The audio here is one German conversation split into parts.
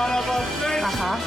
Aha.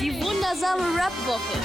Die wundersame Rap-Woche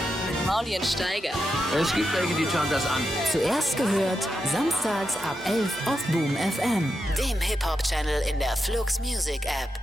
mit Steiger. Es gibt welche, die schauen das an. Zuerst gehört, samstags ab 11 auf Boom FM. Dem Hip-Hop-Channel in der Flux Music App.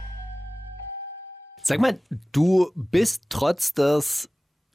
Sag mal, du bist trotz des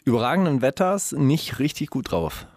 überragenden Wetters nicht richtig gut drauf.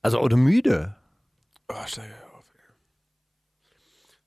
Also, oder müde. Oh, steige auf. ey.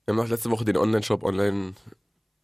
Wir haben auch letzte Woche den Online-Shop online.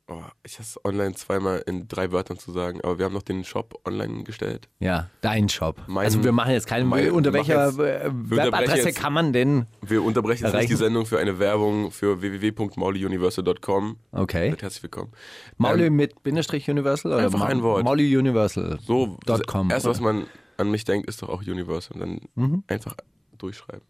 Oh, ich hasse online zweimal in drei Wörtern zu sagen, aber wir haben noch den Shop online gestellt. Ja, dein Shop. Mein- also, wir machen jetzt keine. mein- unter welcher äh, Webadresse kann man denn. Wir unterbrechen jetzt nicht die Sendung für eine Werbung für www.mauliuniversal.com. Okay. Seid herzlich willkommen. Mauli Ähm, mit Bindestrich Universal? Oder Einfach ein Wort. Mauli Universal. so, das erste, was man an mich denkt, ist doch auch Universal. Und dann Mhm. einfach durchschreiben.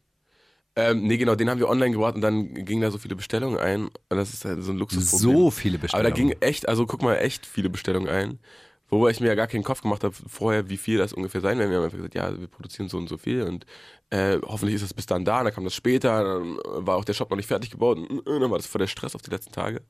Ähm, nee, genau, den haben wir online gebracht und dann gingen da so viele Bestellungen ein. Und das ist halt so ein Luxusproblem. So viele Aber Bestellungen. da ging echt, also guck mal, echt viele Bestellungen ein. Wobei ich mir ja gar keinen Kopf gemacht habe vorher, wie viel das ungefähr sein werden. Wir haben einfach gesagt, ja, wir produzieren so und so viel und äh, hoffentlich ist das bis dann da. Und dann kam das später, dann war auch der Shop noch nicht fertig gebaut und äh, dann war das voll der Stress auf die letzten Tage.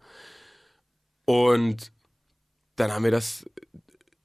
Und dann haben wir das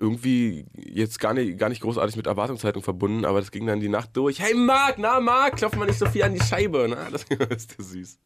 irgendwie jetzt gar nicht, gar nicht großartig mit Erwartungshaltung verbunden, aber das ging dann die Nacht durch. Hey Marc, na Marc, klopf mal nicht so viel an die Scheibe. Na, das ist ja süß.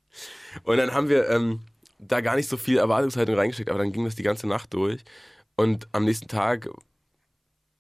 Und dann haben wir ähm, da gar nicht so viel Erwartungshaltung reingesteckt, aber dann ging das die ganze Nacht durch. Und am nächsten Tag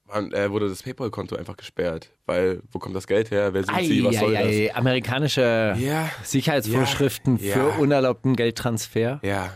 äh, wurde das PayPal-Konto einfach gesperrt, weil wo kommt das Geld her? Wer sind sie? Was soll Eieiei, amerikanische Ja. Sicherheitsvorschriften Ja. für Ja. unerlaubten Geldtransfer. das? Ja,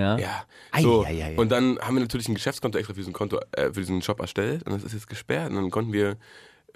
Ja. ja. So, ei, ei. und dann haben wir natürlich ein Geschäftskonto extra für diesen Konto, äh, für diesen Shop erstellt und das ist jetzt gesperrt. Und dann konnten wir,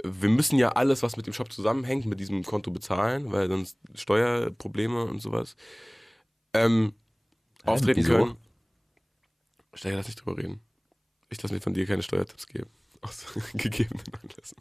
wir müssen ja alles, was mit dem Shop zusammenhängt, mit diesem Konto bezahlen, weil sonst Steuerprobleme und sowas ähm, auftreten wieso? können. Steiger, lass nicht drüber reden. Ich lasse mir von dir keine Steuertipps geben. Aus gegebenen Anlässen.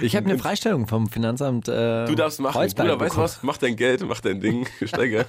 Ich habe eine Freistellung vom Finanzamt. Äh, Du darfst machen. Kreuzberg Bruder, weißt du was? Mach dein Geld, mach dein Ding. Steiger.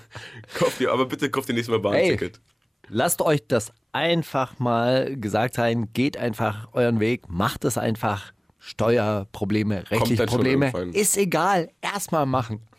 kauf dir, aber bitte kauf dir nächstes Mal Bahnticket. Lasst euch das einfach mal gesagt sein. Geht einfach euren Weg. Macht es einfach. Steuerprobleme, rechtliche Probleme. Ist egal. Erstmal machen.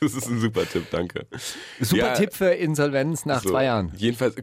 Das ist ein super Tipp, danke. Super Ja, Tipp für Insolvenz nach so. zwei Jahren. Jedenfalls,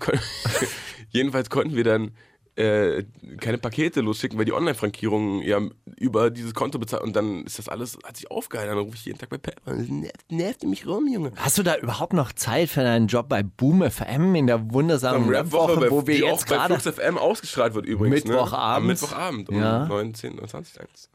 jedenfalls konnten wir dann äh, keine Pakete losschicken, weil die Online-Frankierung ja über dieses Konto bezahlt und dann ist das alles, hat sich aufgehalten. Dann rufe ich jeden Tag bei PayPal. Das nervt, nervt mich rum, Junge. Hast du da überhaupt noch Zeit für deinen Job bei Boom FM in der wundersamen Am Rap-Woche, wo wir jetzt auch bei gerade... Flux FM ausgestrahlt wird übrigens. Mittwochabends. Ne? Am Mittwochabend um Ja. 19 Uhr, 20 1.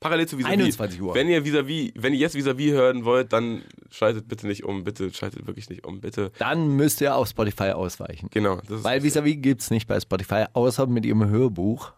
Parallel zu Visavi. 21 Uhr. Wenn ihr Visavi, wenn ihr jetzt Visavi hören wollt, dann schaltet bitte nicht um, bitte schaltet wirklich nicht um, bitte. Dann müsst ihr auf Spotify ausweichen. Genau. Weil Vis-a-vis gibt es nicht bei Spotify, außer mit ihrem Hörbuch.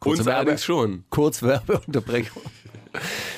Kurze uns Werbe- allerdings schon. Kurzwerbeunterbrechung.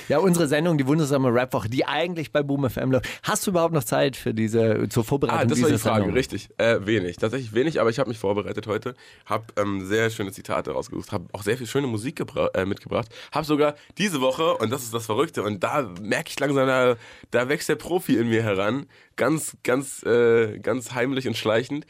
Ja, unsere Sendung, die wundersame Rap-Woche, die eigentlich bei Boom FM läuft. Hast du überhaupt noch Zeit für diese, zur Vorbereitung Ah, das dieser war die Frage, Sendung? richtig. Äh, wenig, tatsächlich wenig, aber ich habe mich vorbereitet heute, habe ähm, sehr schöne Zitate rausgesucht, habe auch sehr viel schöne Musik äh, mitgebracht, habe sogar diese Woche, und das ist das Verrückte, und da merke ich langsam, da, da wächst der Profi in mir heran, ganz, ganz, äh, ganz heimlich und schleichend.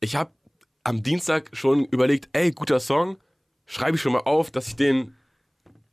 Ich habe am Dienstag schon überlegt, ey, guter Song, schreibe ich schon mal auf, dass ich den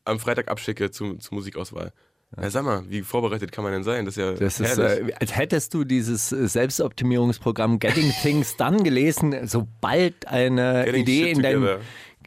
am Freitag abschicke zu, zur Musikauswahl. Ja, sag mal, wie vorbereitet kann man denn sein? Das ist ja Das ist, äh, als hättest du dieses Selbstoptimierungsprogramm Getting Things Done gelesen, sobald eine Getting Idee in, dein,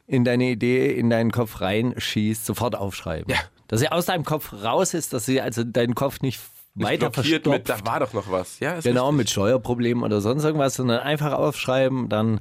in deine Idee in deinen Kopf reinschießt, sofort aufschreiben. Ja. Dass sie aus deinem Kopf raus ist, dass sie also deinen Kopf nicht, Nicht weiter blockiert verstopft. mit, da war doch noch was. Ja, Genau, richtig. mit Steuerproblemen oder sonst irgendwas, sondern einfach aufschreiben, dann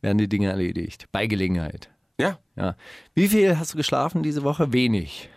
werden die Dinge erledigt. Bei Gelegenheit. Ja, Ja. Wie viel hast du geschlafen diese Woche? Wenig.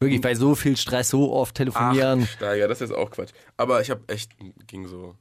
Wirklich, bei so viel Stress, so oft telefonieren. Ach, Steiger, das ist auch Quatsch. Aber ich habe echt, ging so.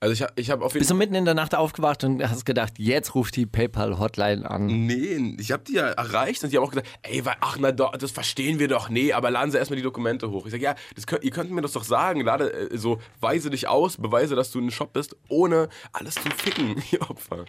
Also ich habe ich hab auf jeden Bist du mitten in der Nacht aufgewacht und hast gedacht, jetzt ruft die PayPal-Hotline an. Nee, ich habe die ja erreicht und die haben auch gesagt, ey, wa- ach na doch, das verstehen wir doch. Nee, aber laden Sie erstmal die Dokumente hoch. Ich sage, ja, könnt, ihr könnt mir das doch sagen. Lade, äh, so, weise dich aus, beweise, dass du ein Shop bist, ohne alles zu ficken, ihr Opfer.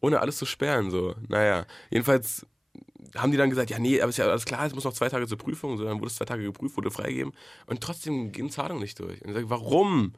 Ohne alles zu sperren, so. Naja, jedenfalls haben die dann gesagt, ja, nee, aber ist ja alles klar, es muss noch zwei Tage zur Prüfung, so, dann wurde es zwei Tage geprüft, wurde freigegeben und trotzdem gehen Zahlungen nicht durch. Und ich sage, warum?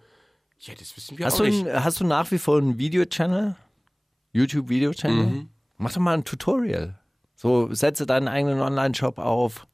Ja, das wissen wir Hast auch du, nicht. ein, hast du nach wie vor einen Video-Channel? YouTube-Video-Channel? Mhm. Mach doch mal ein Tutorial. So, setze deinen eigenen Online-Shop auf.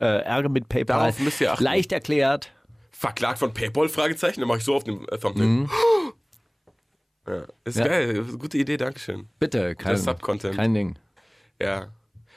Äh, Ärger mit PayPal. Darauf müsst ihr achten. Leicht erklärt. Verklagt von PayPal? Fragezeichen. Dann mache ich so auf dem äh, Thumbnail. Mhm. Ja. Ist Ja. geil, gute Idee, Dankeschön. Bitte, kein, Sub-Content. kein Ding. Ja.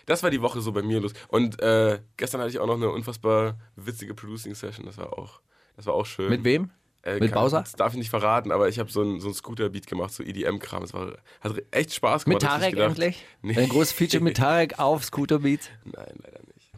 Das war die Woche so bei mir los. Und äh, gestern hatte ich auch noch eine unfassbar witzige Producing-Session. Das war auch, das war auch schön. Mit wem? Äh, Mit kann- Bowser? Das darf ich nicht verraten, aber ich habe so einen so Scooter-Beat gemacht, so EDM-Kram. Es war, hat echt Spaß Mit gemacht. ich Tarek endlich? Nee. Ein großes Feature mit Tarek auf Scooter Beat. Nein, leider nicht.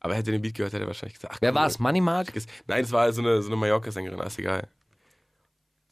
Aber hätte er den Beat gehört, hätte er wahrscheinlich gesagt, ach, Wer war es? Money Mark? Nein, es war so eine, so eine Mallorca-Sängerin, ist egal.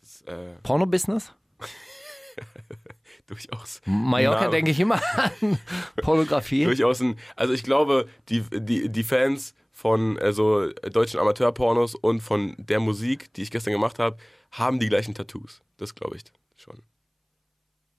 Das, äh, Porno-Business? durchaus. Mallorca Name. denke ich immer an Pornografie. Durchaus ein, also ich glaube, die, die, die Fans von also deutschen Amateurpornos und von der Musik, die ich gestern gemacht habe, haben die gleichen Tattoos. Das glaube ich schon.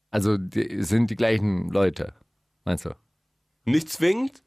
Also die, sind die gleichen Leute, meinst du? Nicht zwingend,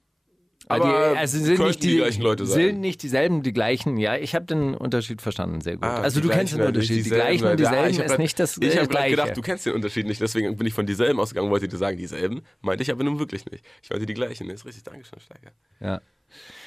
Aber die, also sind nicht die, die gleichen Leute sein. Sind nicht dieselben, die gleichen. Ja, ich habe den Unterschied verstanden, sehr gut. Ah, also du kennst den Unterschied. Die gleichen und ja, dieselben hab ist grad- nicht das, Ich das habe gerade gedacht, du kennst den Unterschied nicht, deswegen bin ich von dieselben ausgegangen, wollte dir sagen, dieselben. Meinte ich aber nun wirklich nicht. Ich meinte die gleichen. Nee, ist richtig, Dankeschön, Steiger. ja.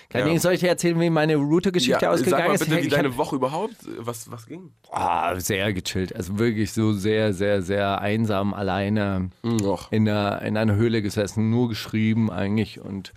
Kein Ja. Ich dir erzählen, wie meine Router-Geschichte sag ausgegangen mal ist? bitte, wie deine Woche überhaupt, was, was ging? Ah, sehr gechillt. Also wirklich so sehr, sehr, sehr einsam, alleine Och. in, einer, in einer Höhle gesessen, nur geschrieben eigentlich und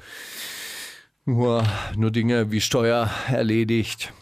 nur, nur Dinge wie Steuer erledigt.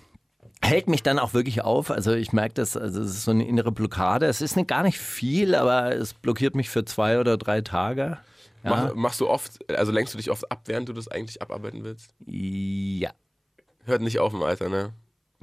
Hält mich dann auch wirklich auf. Also ich merke das, also es ist so eine innere Blockade. Es ist nicht, gar nicht viel, aber es blockiert mich für zwei oder drei Tage. Ja. Mach, machst du oft, also lenkst du dich oft ab, während du das eigentlich abarbeiten willst? ja. Hört nicht auf im Alter, ne?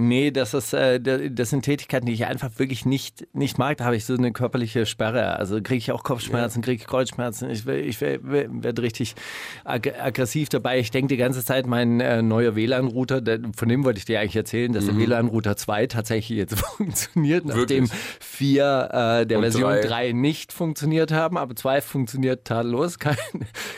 Nee, das, ist, äh, da- das sind Tätigkeiten, die ich einfach wirklich nicht, nicht mag. Da habe ich so eine körperliche Sperre. Also kriege ich auch Kopfschmerzen, kriege ich Kreuzschmerzen. Ich, ich werde richtig ag aggressiv dabei. Ich denke die ganze Zeit, mein äh, neuer WLAN-Router, von dem wollte ich dir eigentlich erzählen, dass der WLAN-Router 2 tatsächlich jetzt funktioniert, nachdem Mhm. Wirklich? 4 äh, der Und Version drei? 3 nicht funktioniert haben, aber 2 funktioniert tadellos, kein,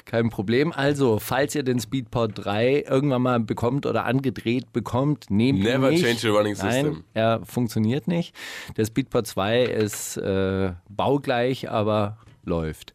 kein Problem. Also, falls ihr den Speedport 3 irgendwann mal bekommt oder angedreht bekommt, nehmt ihn Never nicht. Change the running Nein, system. er funktioniert nicht. Der Speedport 2 ist äh, baugleich, aber läuft.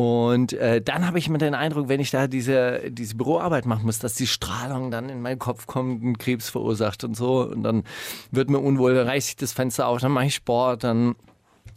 Und äh, dann habe ich immer den Eindruck, wenn ich da diese, diese Büroarbeit machen muss, dass die Strahlung dann in meinen Kopf kommt und Krebs verursacht und so. Und dann wird mir unwohl, dann reiße ich das Fenster auf, dann mache ich Sport, dann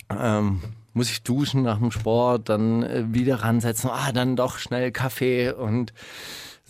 ähm, muss ich duschen nach dem Sport, dann äh, wieder ransetzen, ah, dann doch schnell Kaffee und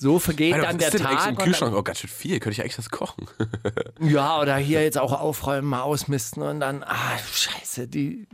so vergeht Alter, dann der Tag. im Kühlschrank? Oh, ganz schön viel. Könnte ich eigentlich was kochen? ja, oder hier jetzt auch aufräumen, mal ausmisten und dann, ah, scheiße, die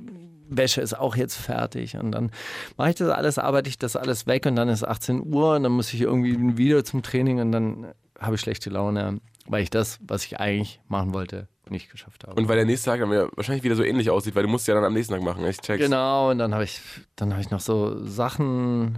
Wäsche ist auch jetzt fertig. Und dann mache ich das alles, arbeite ich das alles weg und dann ist 18 Uhr und dann muss ich irgendwie wieder zum Training und dann habe ich schlechte Laune, weil ich das, was ich eigentlich machen wollte, nicht geschafft habe. Und weil der nächste Tag dann wahrscheinlich wieder so ähnlich aussieht, weil du musst ja dann am nächsten Tag machen. Ich check's. Genau, und dann habe ich, dann habe ich noch so Sachen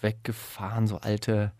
weggefahren, so alte,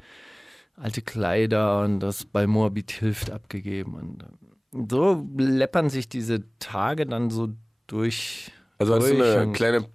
alte Kleider und das bei Moabit hilft abgegeben. Und ähm, so läppern sich diese Tage dann so durch. Also hast du eine kleine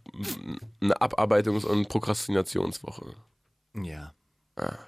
eine Abarbeitungs- und Prokrastinationswoche. Ja. ja.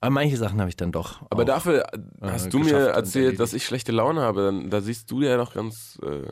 Aber manche Sachen habe ich dann doch. Aber dafür hast du geschafft mir erzählt, dass ich schlechte Laune habe. Da siehst du ja noch ganz. Äh,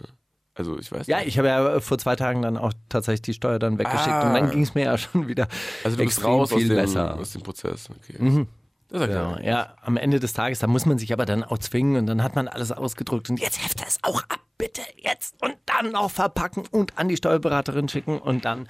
also ich weiß Ja, nicht. ich habe ja vor zwei Tagen dann auch tatsächlich die Steuer dann weggeschickt Ah. und dann ging es mir ja schon wieder Also du bist raus aus viel dem, besser. aus dem Prozess. Okay. Mhm. Das ist ja Genau, ja, am Ende des Tages, da muss man sich aber dann auch zwingen und dann hat man alles ausgedruckt und jetzt heft es auch ab, bitte, jetzt und dann noch verpacken und an die Steuerberaterin schicken und dann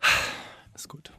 ist gut.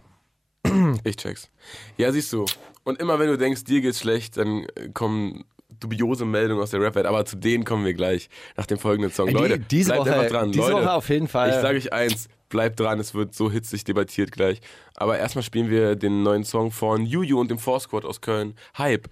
Ich check's. Ja, siehst du. Und immer wenn du denkst, dir geht's schlecht, dann äh, kommen dubiose Meldungen aus der Rap-Welt. Aber zu denen kommen wir gleich nach dem folgenden Song. Die- Leute, diese bleibt Woche- einfach dran. diese Leute, Woche auf jeden Fall. Ich sage euch eins, bleibt dran, es wird so hitzig debattiert gleich. Aber erstmal spielen wir den neuen Song von Juju und dem Four Squad aus Köln. Hype.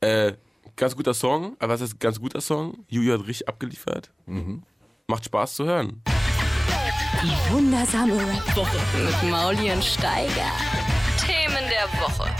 Äh, ganz guter Song. Aber was ist ganz guter Song? Juju hat richtig abgeliefert. Mhm. Macht Spaß zu hören. Die wundersame Rap-Woche. Mit Mauli und Steiger. Themen der Woche.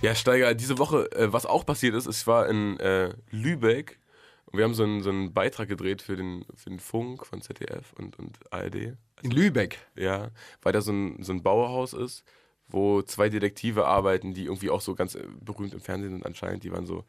Ja, Steiger, diese Woche, äh, was auch passiert ist, ich war in äh, Lübeck und wir haben so einen, so einen Beitrag gedreht für den, für den Funk von ZDF und, und ARD. In Lübeck. Ja, weil da so ein, so ein Bauerhaus ist, wo zwei Detektive arbeiten, die irgendwie auch so ganz äh, berühmt im Fernsehen sind anscheinend. Die waren so,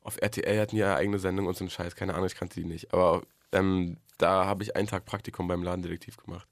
auf RTL hatten die ja eigene Sendung und so einen Scheiß, keine Ahnung, ich kannte die nicht. Aber ähm, da habe ich einen Tag Praktikum beim Ladendetektiv gemacht.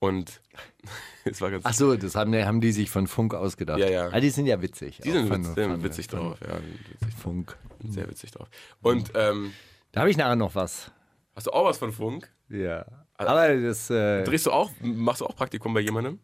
Und es war ganz. Ach so, das haben, haben die sich von Funk ausgedacht. Ja, ja. Ah, die sind ja witzig. die sind von- witz, sind von- witzig von drauf, ja. Witzig, Funk. sehr witzig drauf. Und ähm, Da habe ich nachher noch was. hast du auch was von Funk? Ja. Aber das, äh, Drehst du auch, machst du auch Praktikum bei jemandem?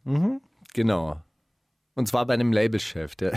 genau. Und zwar bei einem Labelchef, der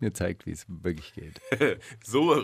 mir zeigt, wie es wirklich geht. So,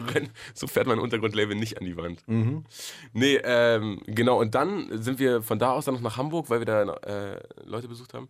so fährt mein Untergrundlabel nicht an die Wand. Mhm. Nee, ähm, genau. Und dann sind wir von da aus dann noch nach Hamburg, weil wir da äh, Leute besucht haben.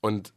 Und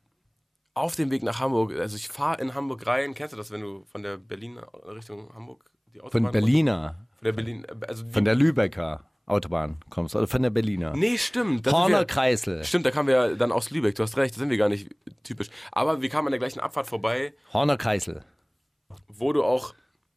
auf dem Weg nach Hamburg, also ich fahre in Hamburg rein, kennst du das, wenn du von der Berlin Richtung Hamburg die Autobahn Von Berliner, Von der Berlin, also die, von der Lübecker Autobahn kommst oder von der Berliner. Nee, stimmt. Horner Kreisel. Stimmt, da kamen wir ja dann aus Lübeck, du hast recht, da sind wir gar nicht typisch. Aber wir kamen an der gleichen Abfahrt vorbei, Horner Kreisel. wo du auch,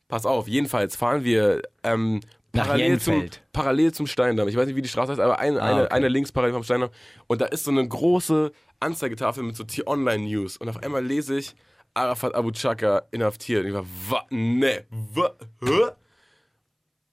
pass auf, jedenfalls fahren wir ähm, parallel, zum, parallel zum Steindamm. Ich weiß nicht, wie die Straße heißt, aber eine, Ah, eine, okay. eine links parallel vom Steindamm. Und da ist so eine große Anzeigetafel mit so T-Online-News. Und auf einmal lese ich, Arafat Abu Chaka inhaftiert. Und ich war, wa, ne, wa, hä?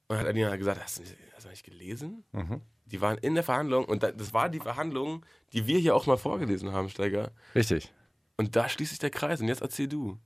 Und dann hat Alina gesagt, hast du, hast du nicht gelesen? Mhm. Die waren in der Verhandlung und da, das war die Verhandlung, die wir hier auch mal vorgelesen haben, Steiger. Richtig. Und da schließt sich der Kreis. Und jetzt erzähl du.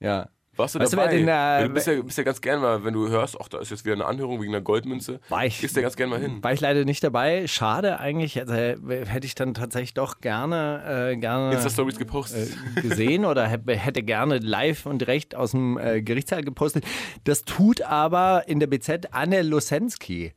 Ja. Warst du Weißt du, dabei? wer den, äh, du bist ja, bist ja ganz gern mal, wenn du hörst, ach, da ist jetzt wieder eine Anhörung wegen einer Goldmünze. War ich, Gehst ja ganz gern mal hin. war ich leider nicht dabei. Schade eigentlich. Also, hätte ich dann tatsächlich doch gerne, äh, gerne Insta-Stories gepostet. äh, gesehen oder hä- hätte gerne live und direkt aus dem äh, Gerichtssaal gepostet. Das tut aber in der BZ Anne Losensky.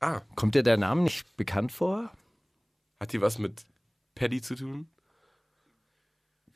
Ah, Kommt dir der Name nicht bekannt vor? hat die was mit Paddy zu tun?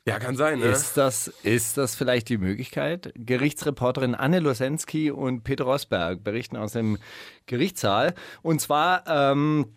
Ja, kann sein, ne? Ist, das, ist das vielleicht die Möglichkeit? Gerichtsreporterin Anne Losensky und Peter Rosberg berichten aus dem Gerichtssaal. Und zwar ähm,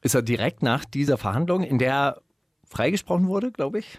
ist er direkt nach dieser Verhandlung, in der freigesprochen wurde, glaube ich.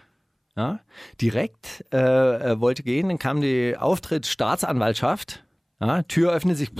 Ja, direkt äh, wollte gehen, dann kam die Auftritt Staatsanwaltschaft. Ja, Tür öffnet sich,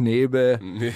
Nebel, Nee.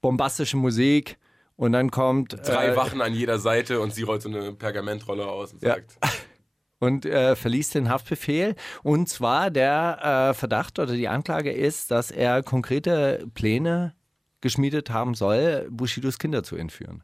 bombastische Musik und dann kommt Drei äh, Wachen an jeder Seite und sie rollt so eine Pergamentrolle aus und Ja. sagt, und äh, verließ den Haftbefehl. Und zwar der äh, Verdacht oder die Anklage ist, dass er konkrete Pläne geschmiedet haben soll, Bushidos Kinder zu entführen.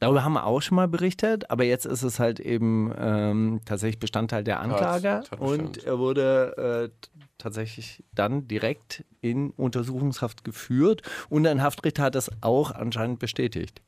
Darüber haben wir auch schon mal berichtet, aber jetzt ist es halt eben ähm, tatsächlich Bestandteil der Anklage Tatbestand. und er wurde äh, tatsächlich dann direkt in Untersuchungshaft geführt und ein Haftrichter hat das auch anscheinend bestätigt.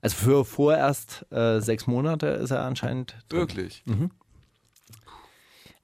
Also für vorerst äh, sechs Monate ist er anscheinend drin. wirklich. Mhm.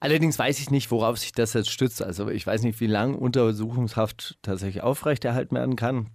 Allerdings weiß ich nicht, worauf sich das jetzt stützt. Also ich weiß nicht, wie lange Untersuchungshaft tatsächlich aufrechterhalten werden kann.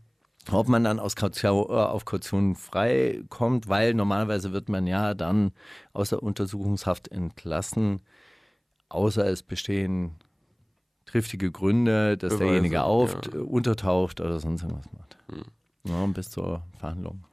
Ob man dann aus Kaution, äh, auf Kaution frei kommt, weil normalerweise wird man ja dann aus der Untersuchungshaft entlassen, außer es bestehen triftige Gründe, dass Beweise, derjenige auf, ja. Hm. äh, untertaucht oder sonst irgendwas macht. Ja, bis zur Verhandlung.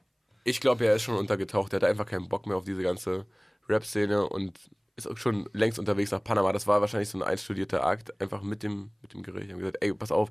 Ich glaube, er ist schon untergetaucht. Er hat einfach keinen Bock mehr auf diese ganze Rap-Szene und ist auch schon längst unterwegs nach Panama. Das war wahrscheinlich so ein einstudierter Akt, einfach mit dem, mit dem Gericht. Ich habe gesagt, ey, pass auf,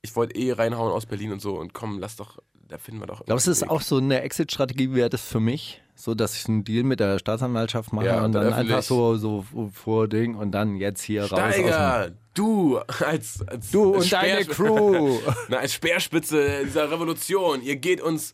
ich wollte eh reinhauen aus Berlin und so und komm, lass doch, da finden wir doch. Glaubst du, das ist auch so eine Exit-Strategie, wäre das für mich? So, dass ich einen Deal mit der Staatsanwaltschaft mache Ja, und dann einfach so, so vor Ding und dann jetzt hier raus. Steiger, du als, als Du als und deine Crew. Na, als Speerspitze dieser Revolution, ihr geht uns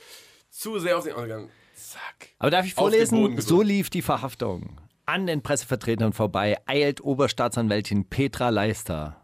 zu sehr auf den Ausgang. Zack. Aber darf ich vorlesen? So lief die Verhaftung. An den Pressevertretern vorbei eilt Oberstaatsanwältin Petra Leister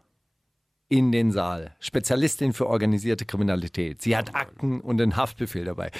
in den Saal. Spezialistin für organisierte Kriminalität. Sie hat Akten und einen Haftbefehl dabei.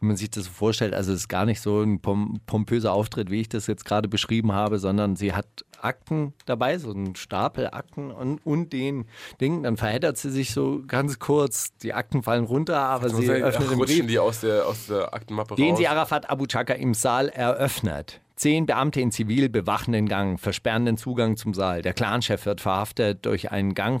Wenn man sich das so vorstellt, also es ist gar nicht so ein pom pompöser Auftritt, wie ich das jetzt gerade beschrieben habe, sondern sie hat Akten dabei, so einen Stapel Akten und, und den Ding. Dann verheddert sie sich so ganz kurz, die Akten fallen runter, aber sie öffnet den Brief. die aus der, aus der Aktenmappe Den raus. sie Arafat Abu Chaka im Saal eröffnet. Zehn Beamte in Zivil bewachen den Gang, versperren den Zugang zum Saal. Der Clanchef wird verhaftet durch einen Gang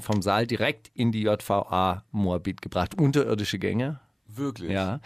vom Saal direkt in die JVA Moabit gebracht. Unterirdische Gänge. Wirklich? Ja.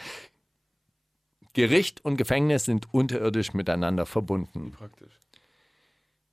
Gericht und Gefängnis sind unterirdisch miteinander verbunden. Praktisch.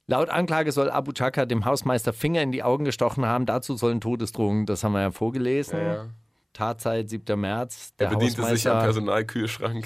Laut Anklage soll Abu Chaka dem Hausmeister Finger in die Augen gestochen haben. Dazu sollen Todesdrohungen, das haben wir ja vorgelesen. Ja, ja. Tatzeit 7. März. Er Der bediente sich am Hausmeister Personalkühlschrank.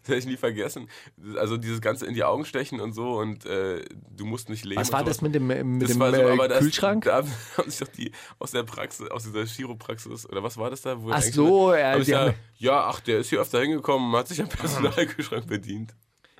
Das werde ich nie vergessen. Also dieses ganze in die Augen stechen und so und äh, du musst nicht leben. Was war das mit dem, mit Das dem so, äh, das, Kühlschrank? Da haben sich doch die aus der Praxis, aus dieser Chiropraxis, oder was war das da? Ach so, ja, ja, ja, ach, der ist hier öfter hingekommen, hat sich am Personalkühlschrank bedient.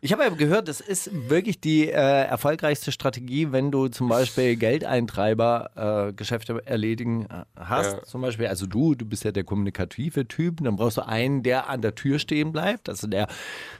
Ich habe ja gehört, das ist wirklich die äh, erfolgreichste Strategie, wenn du zum Beispiel Geldeintreiber äh, erledigen äh, hast. Ja. Zum Beispiel, also du, du bist ja der kommunikative Typ, dann brauchst du einen, der an der Tür stehen bleibt. Also der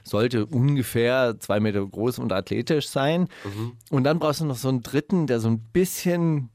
sollte ungefähr zwei Meter groß und athletisch sein. Mhm. Und dann brauchst du noch so einen dritten, der so ein bisschen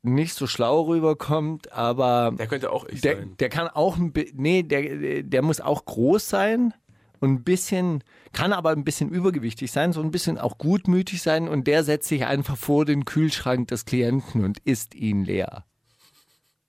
nicht so schlau rüberkommt, aber Der könnte auch ich der, sein. der kann auch nee, der, der muss auch groß sein und ein bisschen, kann aber ein bisschen übergewichtig sein, so ein bisschen auch gutmütig sein und der setzt sich einfach vor den Kühlschrank des Klienten und isst ihn leer.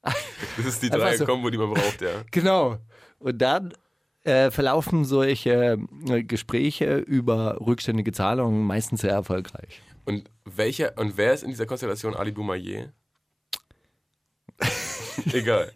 Das ist die drei so. Kombo, die man braucht, ja. Genau. Und dann äh, verlaufen solche äh, Gespräche über rückständige Zahlungen meistens sehr erfolgreich. Und welcher und wer ist in dieser Konstellation Ali Boumaier? Egal.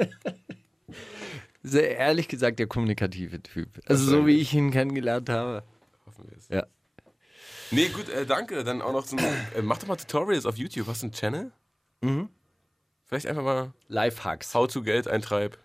Sehr ehrlich gesagt der kommunikative Typ. Also so wie ich ihn kennengelernt habe. Hoffen wir es. Ja. Nee, gut, äh, danke. Dann auch noch so ein, äh, mach doch mal Tutorials auf YouTube. Hast du einen Channel? Mhm. Vielleicht einfach mal Lifehacks. How to Geld eintreib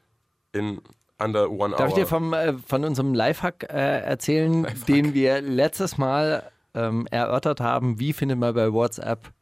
in under one Darf hour. ich dir vom, äh, von unserem Lifehack äh, erzählen, den wir letztes Mal ähm, erörtert haben? Wie findet man bei WhatsApp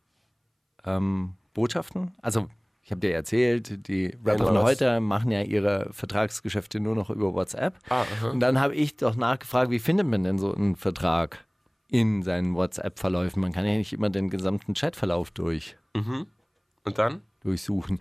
ähm, Botschaften? Also, ich habe dir erzählt, die Rapper von was. heute machen ja ihre Vertragsgeschäfte nur noch über WhatsApp. Ah. Und dann habe ich doch nachgefragt, wie findet man denn so einen Vertrag in seinen WhatsApp-Verläufen? Man kann ja nicht immer den gesamten Chatverlauf durch, Und dann? durchsuchen.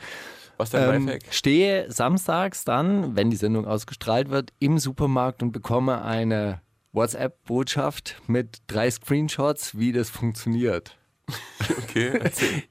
Was ist dein Ähm, Lifehack? stehe samstags dann, wenn die Sendung ausgestrahlt wird, im Supermarkt und bekomme eine WhatsApp-Botschaft mit drei Screenshots, wie das funktioniert. Okay, erzähl.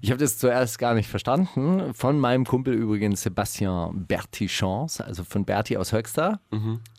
Ich habe das zuerst gar nicht verstanden. Von meinem Kumpel übrigens Sebastian Bertichons, also von Berti aus Höxter,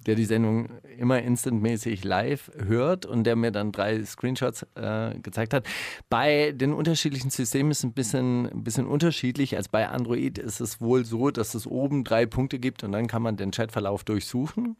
der die Sendung immer instantmäßig live hört und der mir dann drei Screenshots äh, gezeigt hat. Bei den unterschiedlichen Systemen ist es ein bisschen, ein bisschen unterschiedlich. Als bei Android ist es wohl so, dass es oben drei Punkte gibt und dann kann man den Chatverlauf durchsuchen.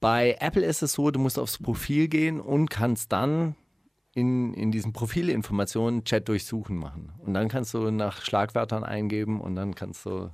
Bei Apple ist es so, du musst aufs Profil gehen und kannst dann in, in diesen Profilinformationen Chat durchsuchen machen. Und dann kannst du nach Schlagwörtern eingeben und dann kannst du,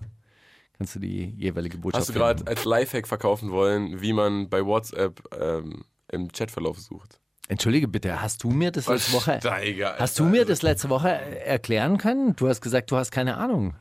kannst du die jeweilige Botschaft Hast du gerade als Lifehack verkaufen wollen, wie man bei WhatsApp ähm, im Chatverlauf sucht? Entschuldige bitte, hast du mir das letzte Woche, Steiger, hast du mir das letzte Woche erklären können? Du hast gesagt, du hast keine Ahnung.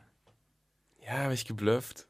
Ja, habe ich geblufft.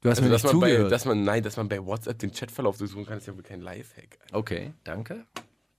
Du hast Also, mir dass nicht bei, zugehört. dass man, nein, dass man bei WhatsApp den Chatverlauf durchsuchen kann, ist ja wohl kein Lifehack. okay, danke.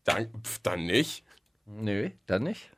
Dann, pf, dann nicht. Nö, dann nicht.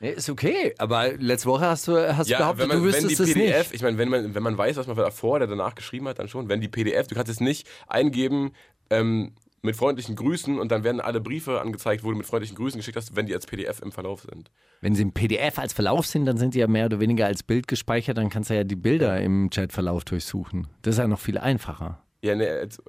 Nee, ist okay, aber letzte Woche hast du, hast Ja, behauptet, wenn, man, du wenn wüsstest die es PDF, nicht. ich meine, wenn man, wenn man weiß, was man davor oder danach geschrieben hat, dann schon. Wenn die PDF, du kannst es nicht eingeben ähm, mit freundlichen Grüßen und dann werden alle Briefe angezeigt, wo du mit freundlichen Grüßen geschickt hast, wenn die als PDF im Verlauf sind. Wenn sie im PDF als Verlauf sind, dann sind sie ja mehr oder weniger als Bild gespeichert, dann kannst du ja die Bilder im Chatverlauf durchsuchen. Das ist ja noch viel einfacher. Ja, ne, als,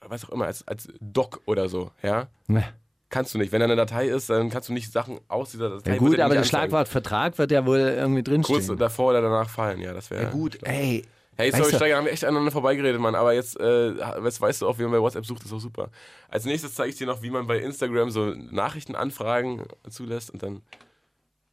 was auch immer, als, als Doc oder so, ja. Ne. Kannst du nicht. Wenn da eine Datei ist, dann kannst du nicht Sachen aus dieser Datei. Ja gut, aber das. Schlagwort Vertrag wird ja wohl irgendwie drinstehen. Kurz davor oder danach fallen, ja, das wäre. ja gut, ey. Hey, weißt sorry, du- Steiger, haben wir echt aneinander vorbeigeredet, Mann. Aber jetzt, äh, jetzt weißt du auch, wie man bei WhatsApp sucht, ist auch super. Als nächstes zeige ich dir noch, wie man bei Instagram so Nachrichtenanfragen zulässt und dann.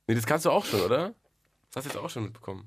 Nee, das kannst du auch schon, oder? Das hast du jetzt auch schon mitbekommen.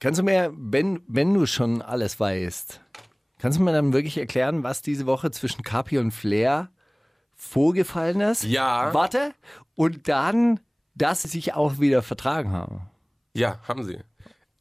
Kannst du mir, wenn, wenn du schon alles weißt, kannst du mir dann wirklich erklären, was diese Woche zwischen Capi und Flair vorgefallen ist? Ja. Warte. Und dann, dass sie sich auch wieder vertragen haben. Ja, haben sie.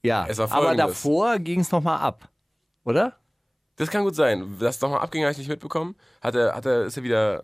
Ja, Es war aber Folgendes. davor ging es nochmal ab. Oder? Das kann gut sein. Das nochmal abging, habe ich nicht mitbekommen. Hat er, hat er, ist er wieder.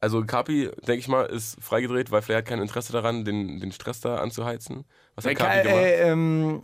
Also Kapi, denke ich mal, ist freigedreht, weil Flair hat kein Interesse daran, den, den Stress da anzuheizen. Was hat Äh, Kapi gemacht? äh, ähm,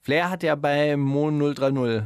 Flair hat ja bei Mo 030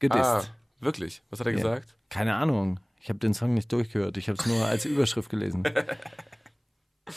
gedisst. ah, wirklich? Was hat er Ja. gesagt? Keine Ahnung. Ich habe den Song nicht durchgehört. Ich habe es nur als Überschrift gelesen.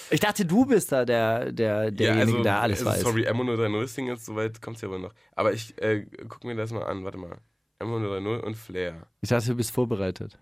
Ich dachte, du bist da der, der, derjenige, der alles also, weiß. Sorry, M030 Sing jetzt, soweit kommt es ja wohl noch. Aber ich äh, guck mir das mal an, warte mal. M030 und Flair. Ich dachte, du bist vorbereitet.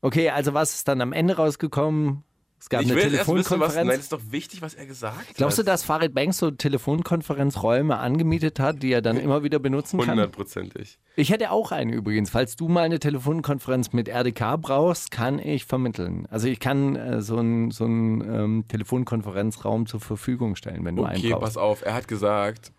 Okay, also was ist dann am Ende rausgekommen? Es gab ich eine erst wissen, was. Telefonkonferenz. Nein, ist doch wichtig, was er gesagt Glaubst du, hat. dass Farid Banks so Telefonkonferenzräume angemietet hat, die er dann immer wieder benutzen kann? Hundertprozentig. Ich hätte auch eine übrigens. Falls du mal eine Telefonkonferenz mit RDK brauchst, kann ich vermitteln. Also ich kann äh, so einen so einen, ähm, Telefonkonferenzraum zur Verfügung stellen, wenn du einen Okay, brauchst. pass auf. Er hat gesagt,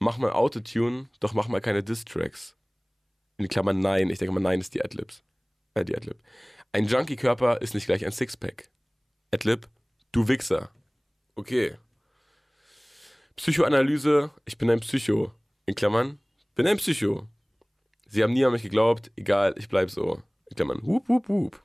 mach mal Autotune, doch mach mal keine Diss-Tracks. In Klammern nein. Ich denke mal, nein ist die Adlibs. Äh, die Adlib. Ein Junkie-Körper ist nicht gleich ein Sixpack. Adlib, du Wichser. Okay. Psychoanalyse, ich bin ein Psycho. In Klammern, bin ein Psycho. Sie haben nie an mich geglaubt, egal, ich bleib so. In Klammern, hup, hup, hup.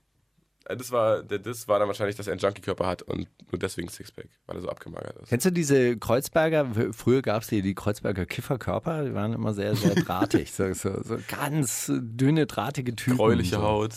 Äh, Das war, Diss war dann wahrscheinlich, dass er einen Junkie-Körper hat und nur deswegen Sixpack, weil er so abgemagert ist. Kennst du diese Kreuzberger? Früher gab es die, die Kreuzberger Kifferkörper, die waren immer sehr, sehr drahtig. so, so, so ganz dünne, drahtige Typen. Gräuliche so. Haut.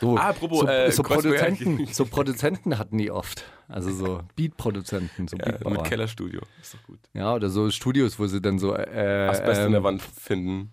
So, Ah, apropos, so, äh, so, Produzenten, so Produzenten hatten die oft. Also so Beat-Produzenten, so Ja, Beatbauer. mit Kellerstudio. Ist doch gut. Ja, oder so Studios, wo sie dann so. Äh, Asbest in ähm, der Wand finden.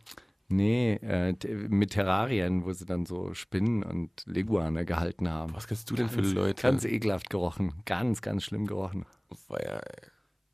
Nee, äh, mit Terrarien, wo sie dann so Spinnen und Leguane gehalten haben. Was kennst du denn für Leute? Ganz ekelhaft gerochen. Ganz, ganz schlimm gerochen. Feier, ey.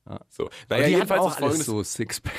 Ja. So. Naja, die hatten auch alles so Sixpack.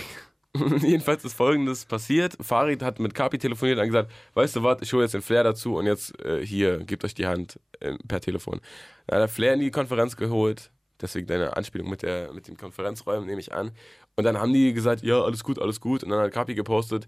jedenfalls ist folgendes passiert. Farid hat mit Kapi telefoniert und gesagt, weißt du was, ich hole jetzt den Flair dazu und jetzt äh, hier, gebt euch die Hand äh, per Telefon. Dann hat er Flair in die Konferenz geholt, deswegen deine Anspielung mit, der, mit den Konferenzräumen nehme ich an. Und dann haben die gesagt, ja, alles gut, alles gut. Und dann hat Kapi gepostet,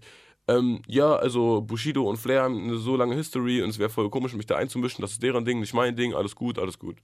ähm, ja, also Bushido und Flair haben eine so lange History und es wäre voll komisch, mich da einzumischen. Das ist deren Ding, nicht mein Ding. Alles gut, alles gut.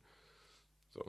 So.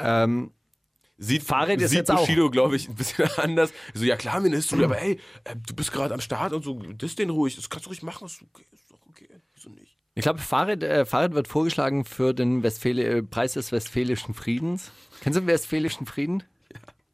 Ähm, Sieht, Farid ist sieht jetzt auch- Bushido, glaube ich, ein bisschen anders. So, ja klar, wir eine History, aber ey, äh, du bist gerade am Start und so, das den ruhig, das kannst du ruhig machen, ist okay, ist doch okay, wieso nicht? ich glaube, Farid, äh, Farid wird vorgeschlagen für den Westfäli äh, Preis des Westfälischen Friedens. Kennst du den Westfälischen Frieden?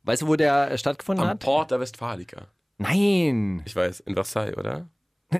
Weißt du, wo der äh, stattgefunden Am hat? Port der Westfalica. Nein. Ich weiß, in Versailles, oder?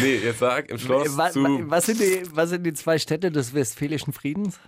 nee, jetzt sag, im Schloss Wa- zu wa- was, sind die, was sind die zwei Städte des Westfälischen Friedens?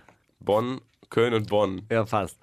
Bonn, Köln und Bonn. Ja, fast.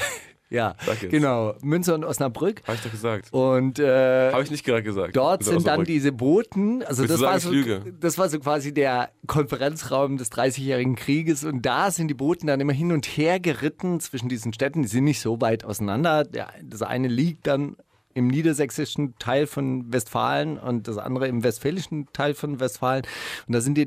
ja, genau. Münster und Osnabrück. Habe ich doch gesagt. Und äh, Habe ich nicht gerade gesagt. Dort sind dann diese Boten, also Willst das du war, sagen, so, lüge? das war so quasi der Konferenzraum des 30-jährigen Krieges und da sind die Boten dann immer hin und her geritten zwischen diesen Städten, die sind nicht so weit auseinander. Der, das eine liegt dann im niedersächsischen Teil von Westfalen und das andere im westfälischen Teil von Westfalen. Und da sind die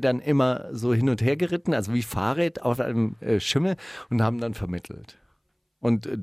dann immer so hin und her geritten, also wie Fahrrad auf einem äh, Schimmel und haben dann vermittelt. Und äh,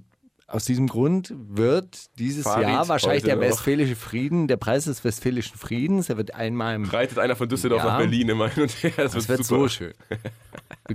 aus diesem Grund wird dieses Farid Jahr wahrscheinlich der. Westfälische Frieden, der Preis des Westfälischen Friedens, der wird einmal im Reitet einer von Düsseldorf Ja. nach Berlin immer hin und her. Das, das wird wird super. so schön.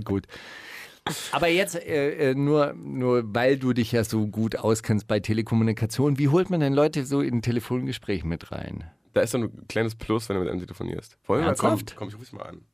Gut. Aber jetzt äh, äh, nur, nur, weil du dich ja so gut auskennst bei Telekommunikation, wie holt man denn Leute so in ein Telefongespräch mit rein? Da ist so ein kleines Plus, wenn du mit einem telefonierst. Wollen wir mal, komm, komm, ich ruf dich mal an.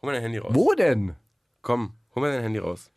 Hol mal dein Handy raus. Wo denn? Komm, hol mal dein Handy raus.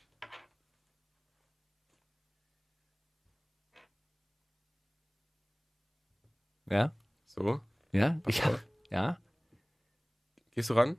Ja? So, Ja? Ich ja? gehst du ran?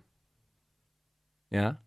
Ja?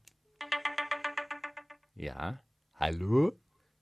Ja? Hallo?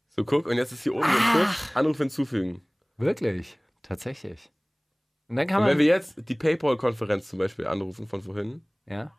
So, guck, und jetzt ist hier oben so ein Push, Anruf hinzufügen. Wirklich? Tatsächlich. Und dann kann Und man. wenn wir jetzt die Paypal-Konferenz zum Beispiel anrufen von vorhin, ja?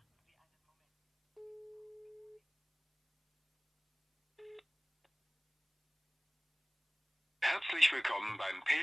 Herzlich willkommen beim P.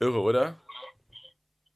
irre, oder?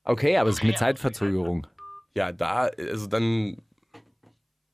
Okay, aber es ist mit Zeitverzögerung. Ja, da, also dann,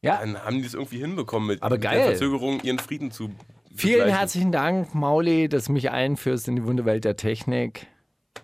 Ja. dann haben die es irgendwie hinbekommen, mit, Aber geil. der Verzögerung ihren Frieden zu Vielen begleichen. herzlichen Dank, Mauli, dass du mich einführst in die Wunderwelt der Technik.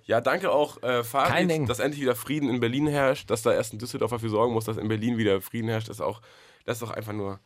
Ja, danke auch, äh, Kein Farid, Ding. dass endlich wieder Frieden in Berlin herrscht, dass da erst ein Düsseldorf dafür sorgen muss, dass in Berlin wieder Frieden herrscht, ist auch, das ist doch einfach nur,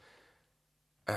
äh,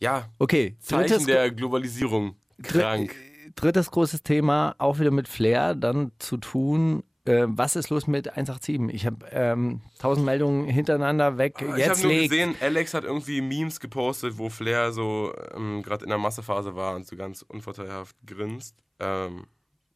ja, Okay, Zeichen drittes, der Globalisierung. Krank. drittes großes Thema, auch wieder mit Flair, dann zu tun. Äh, was ist los mit 187? Ich habe ähm, tausend Meldungen hintereinander weg. ich habe Jetzt nur legt. gesehen, Alex hat irgendwie Memes gepostet, wo Flair so ähm, gerade in der Massephase war und so ganz unvorteilhaft grinst. Ähm,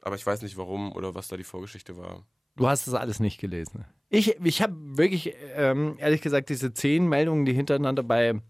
aber ich weiß nicht warum oder was da die Vorgeschichte war. Du hast das alles nicht gelesen. Ich, ich habe wirklich, ähm, ehrlich gesagt, diese zehn Meldungen, die hintereinander bei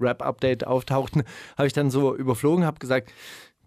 Rap Update auftauchten, habe ich dann so überflogen, habe gesagt,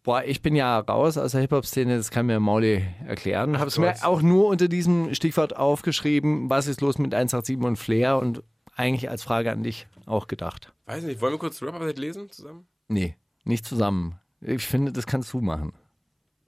Boah, ich bin ja raus aus der Hip-Hop-Szene, das kann mir Mauli erklären. Habe es mir auch nur unter diesem Stichwort aufgeschrieben, was ist los mit 187 und Flair und eigentlich als Frage an dich auch gedacht. Weiß nicht, wollen wir kurz Rap-Update lesen zusammen? Nee, nicht zusammen. Ich finde, das kannst du machen.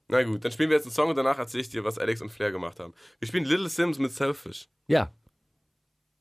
Na gut, dann spielen wir jetzt einen Song und danach erzähle ich dir, was Alex und Flair gemacht haben. Wir spielen Little Sims mit Selfish. Ja.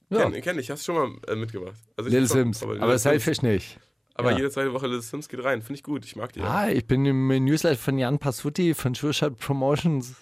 Ja, Kenn, kenn ich, hast du schon mal äh, mitgebracht. Also Little Sims, aber, Little Selfish nicht. Aber ja. jede zweite Woche Little Sims geht rein. Finde ich gut, ich mag die. Ah, ich bin im Newsletter von Jan Passutti von Sure Shot Promotions.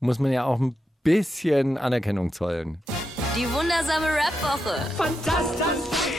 Muss man ja auch ein bisschen Anerkennung zollen. Die wundersame Rap-Woche. Fantastisch.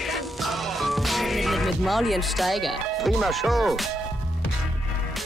Mit, mit Mauli und Steiger.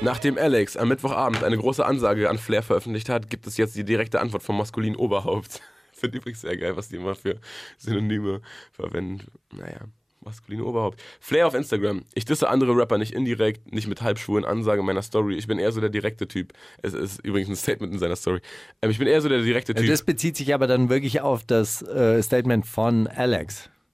Nachdem Alex am Mittwochabend eine große Ansage an Flair veröffentlicht hat, gibt es jetzt die direkte Antwort vom maskulinen Oberhaupt. Finde übrigens sehr geil, was die immer für Synonyme verwenden. Naja, maskuline Oberhaupt. Flair auf Instagram. Ich disse andere Rapper nicht indirekt, nicht mit halbschwulen Ansagen meiner Story. Ich bin eher so der direkte Typ. Es ist übrigens ein Statement in seiner Story. Ähm, ich bin eher so der direkte Typ. Das bezieht sich aber dann wirklich auf das äh, Statement von Alex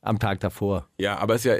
am Tag davor. ja, aber ist ja.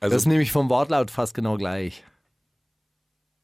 Also, Das ist nämlich vom Wortlaut fast genau gleich.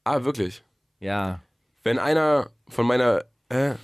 ah, wirklich. Ja. Wenn einer von meiner. Äh,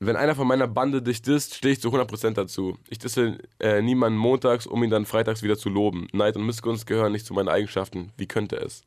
wenn einer von meiner Bande dich disst, stehe ich zu 100% dazu. Ich disse äh, niemanden montags, um ihn dann freitags wieder zu loben. Neid und Missgunst gehören nicht zu meinen Eigenschaften. Wie könnte es?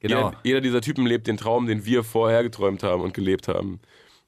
Genau. Jeder, jeder dieser Typen lebt den Traum, den wir vorher geträumt haben und gelebt haben.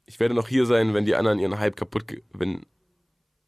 Ich werde noch hier sein, wenn die anderen ihren Hype kaputt, wenn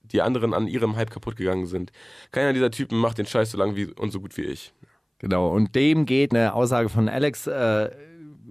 die anderen an ihrem Hype kaputt gegangen sind. Keiner dieser Typen macht den Scheiß so lang wie und so gut wie ich. Genau. Und dem geht eine Aussage von Alex äh,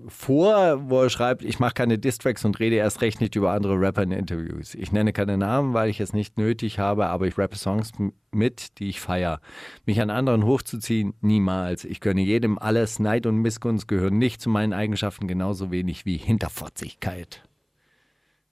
vor, wo er schreibt, ich mache keine Distracks und rede erst recht nicht über andere Rapper in Interviews. Ich nenne keine Namen, weil ich es nicht nötig habe, aber ich rappe Songs mit, die ich feiere. Mich an anderen hochzuziehen, niemals. Ich gönne jedem alles. Neid und Missgunst gehören nicht zu meinen Eigenschaften, genauso wenig wie Hinterfotzigkeit.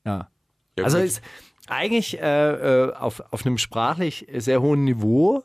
Ja. Ja, also ist eigentlich äh, äh, auf, auf einem sprachlich sehr hohen Niveau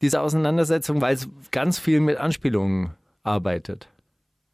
diese Auseinandersetzung, weil es ganz viel mit Anspielungen arbeitet.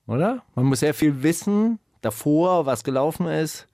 Oder? Man muss sehr viel wissen davor, was gelaufen ist,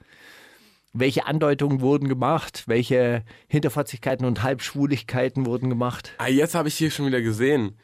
welche Andeutungen wurden gemacht, welche Hinterfotzigkeiten und Halbschwuligkeiten wurden gemacht. Ah, jetzt habe ich hier schon wieder gesehen.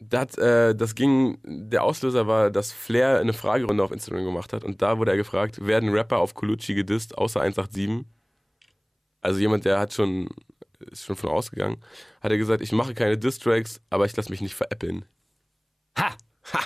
Das, äh, das ging, der Auslöser war, dass Flair eine Fragerunde auf Instagram gemacht hat und da wurde er gefragt, werden Rapper auf Colucci gedisst, außer 187? Also jemand, der hat schon, ist schon von ausgegangen, hat er gesagt, ich mache keine Diss-Tracks, aber ich lasse mich nicht veräppeln. Ha! Ha!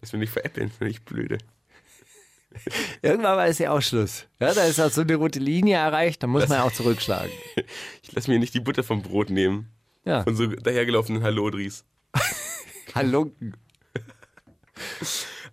Lass mich nicht veräppeln, finde ich blöde. Irgendwann war es ja auch Schluss. Ja, da ist auch so eine rote Linie erreicht, da muss man auch zurückschlagen. Ich lasse mir nicht die Butter vom Brot nehmen. Ja. Von so dahergelaufenen Hallodris. Halunken.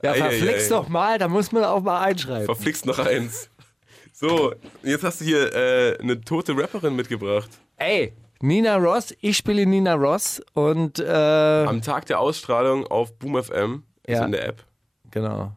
Ja, Ei, ei, verflixt ei. doch mal, da muss man auch mal einschreiben. Verflixt noch eins. So, jetzt hast du hier äh, eine tote Rapperin mitgebracht. Ey, Nina Ross, ich spiele Nina Ross und äh, Am Tag der Ausstrahlung auf Boom FM, ist Ja. in der App. genau,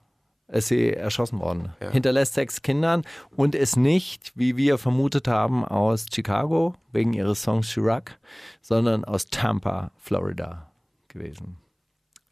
ist sie erschossen worden. Ja. Hinterlässt sechs Kindern und ist nicht, wie wir vermutet haben, aus Chicago wegen ihres Songs Chirac, sondern aus Tampa, Florida gewesen.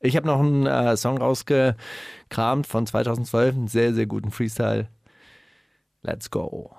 Ich habe noch einen äh, Song rausgekramt von 2012, einen sehr, sehr guten Freestyle. Let's go.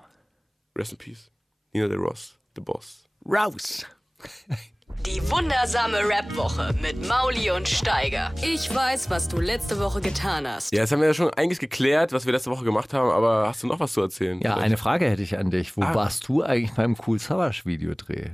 Rest in Peace. Nina de Ross, The Boss. Raus! Die wundersame Rap-Woche mit Mauli und Steiger. Ich weiß, was du letzte Woche getan hast. Ja, jetzt haben wir ja schon eigentlich geklärt, was wir letzte Woche gemacht haben, aber hast du noch was zu erzählen? Ja, Vielleicht? eine Frage hätte ich an dich. Wo Ah. warst du eigentlich beim Cool Savage Videodreh?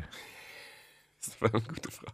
Das war eine gute Frage.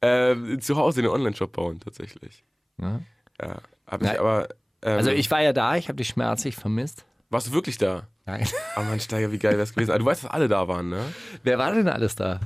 Ähm, zu Hause den Online-Shop bauen, tatsächlich. Ja. Ja, hab ich aber. Ähm, Also ich war ja da, ich habe dich schmerzlich vermisst. Warst du wirklich da? Nein. Oh Mann, Steiger, wie geil wär's gewesen. Aber du weißt, dass alle da waren, ne? Wer war denn alles da?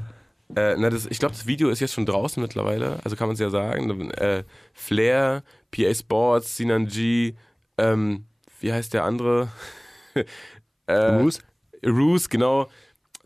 Äh, na, das, ich glaube, das Video ist jetzt schon draußen mittlerweile, also kann man es ja sagen. Äh, Flair, PA Sports, Sinan G, ähm, wie heißt der andere? äh, Roos? Roos, genau.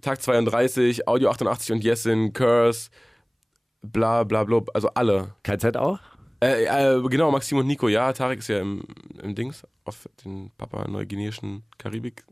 Tag 32, Audio 88 und Yesin, Curse, bla bla bla, also alle. KZ auch? Äh, äh, genau, Maxim und Nico, ja, Tarek ist ja im, im Dings, auf den Papua-Neuguineischen Karibik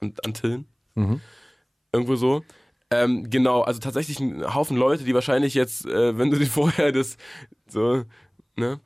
und Antillen. Mhm. Irgendwo so. Ähm, genau, also tatsächlich ein Haufen Leute, die wahrscheinlich jetzt, äh, wenn du dir vorher das, so, ne,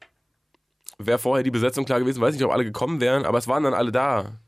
wäre vorher die Besetzung klar gewesen, weiß nicht, ob alle gekommen wären, aber es waren dann alle da.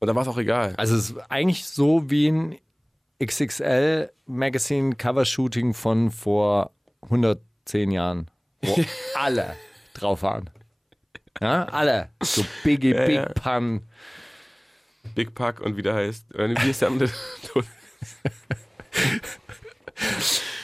Und da war es auch egal. Also es ist eigentlich so wie ein XXL Magazine Cover Shooting von vor 110 Jahren. wo alle drauf waren. Ja, alle. So Biggie, Ja, Big ja. Pun. Big Pack und wie der heißt. Oder Wie ist der andere?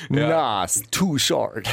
Nas, too short.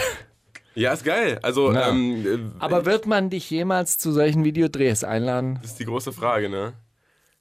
ja, ist geil. Also, Ja. ähm, äh, Aber wird man dich jemals zu solchen Videodrehs einladen? das ist die große Frage, ne?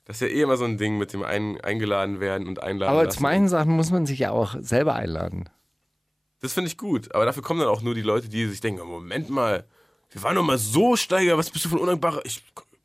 Das ist ja eh immer so ein Ding mit dem ein, eingeladen werden und einladen Aber lassen. zu meinen Sachen muss man sich ja auch selber einladen. Das finde ich gut. Aber dafür kommen dann auch nur die Leute, die sich denken, Moment mal, wir waren doch mal so Steiger, was bist du für ein undankbarer... Ich,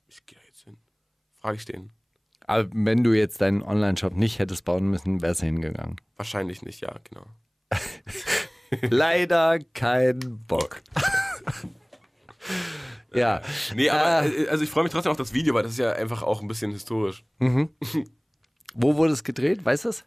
ich gehe da jetzt hin. Frage ich den. Aber wenn du jetzt deinen Online-Shop nicht hättest bauen müssen, wärst du hingegangen. Wahrscheinlich nicht, ja, genau. Leider kein Bock. ja. Nee, aber Äh. äh, also ich freue mich trotzdem auf das Video, weil das ist ja einfach auch ein bisschen historisch. Wo wurde es gedreht? Weißt du es?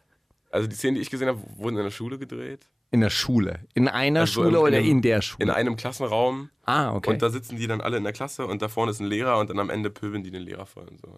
Also die Szenen, die ich gesehen habe, wurden in der Schule gedreht. In der Schule. In einer Also Schule im- oder in der Schule? In einem Klassenraum. ah, okay. Und da sitzen die dann alle in der Klasse und da vorne ist ein Lehrer und dann am Ende pöbeln die den Lehrer voll und so.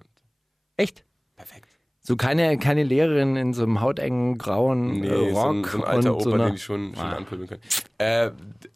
Echt? Perfekt. So keine, keine Lehrerin in so einem hautengen grauen Nee, äh, so ein, Rock so ein alter und Opa, so einer, den die schon, schon Ah. anpöbeln können. Äh,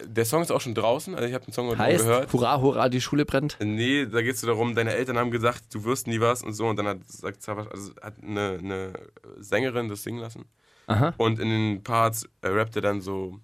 der Song ist auch schon draußen, also ich habe den Song heute heißt gehört. Hurra, hurra, die Schule brennt. Nee, da geht es so darum, deine Eltern haben gesagt, du wirst nie was und so. Und dann hat, sagt Savas, also hat eine, eine Sängerin das singen lassen. Aha. Und in den Parts äh, rappt er dann so,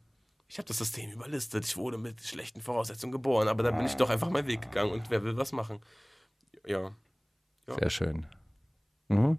ich habe das System überlistet, ich wurde mit schlechten Voraussetzungen geboren, aber dann bin ich doch einfach meinen Weg gegangen und wer will was machen? Ja. Sehr schön. Mhm.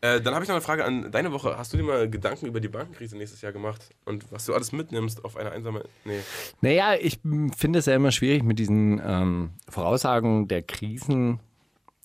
Äh, dann habe ich noch eine Frage an deine Woche. Hast du dir mal Gedanken über die Bankenkrise nächstes Jahr gemacht? Und was du alles mitnimmst auf eine einsame... Nee. Naja, ich finde es ja immer schwierig mit diesen ähm, Voraussagen der Krisen.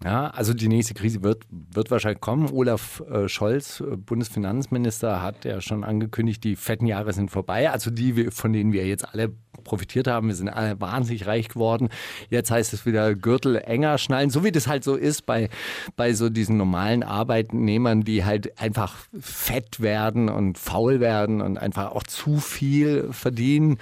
Ja, also die nächste Krise wird, wird wahrscheinlich kommen. Olaf äh, Scholz, äh, Bundesfinanzminister, hat ja schon angekündigt, die fetten Jahre sind vorbei. Also die, von denen wir jetzt alle profitiert haben. Wir sind alle wahnsinnig reich geworden. Jetzt heißt es wieder Gürtel enger schnallen, so wie das halt so ist bei, bei so diesen normalen Arbeitnehmern, die halt einfach fett werden und faul werden und einfach auch zu viel verdienen.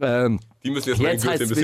Ähm, Die müssen jetzt, mal Jetzt es ein bisschen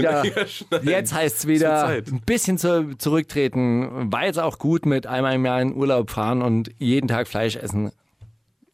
wieder, jetzt heißt es wieder ein bisschen zu, zurücktreten. War jetzt auch gut mit einmal im Jahr in Urlaub fahren und jeden Tag Fleisch essen.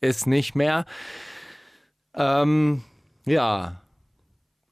Ist nicht mehr. Ähm, ja.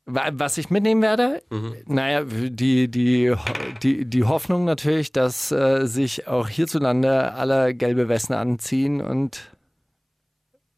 Wa- Was ich mitnehmen werde, Mhm. naja, die, die, die, die Hoffnung natürlich, dass äh, sich auch hierzulande alle gelbe Westen anziehen und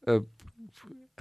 äh,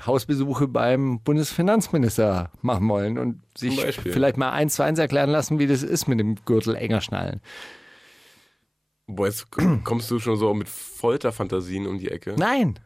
Hausbesuche beim Bundesfinanzminister machen wollen und sich vielleicht mal eins zu eins erklären lassen, wie das ist mit dem Gürtel enger schnallen. Boah, jetzt kommst du schon so mit Folterfantasien um die Ecke. Nein,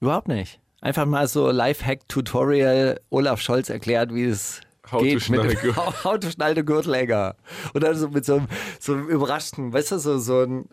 überhaupt nicht. Einfach mal so Lifehack-Tutorial Olaf Scholz erklärt, wie es How geht mit dem Gürtel. How to dann so mit so einem, so einem überraschten, weißt du, so, so ein,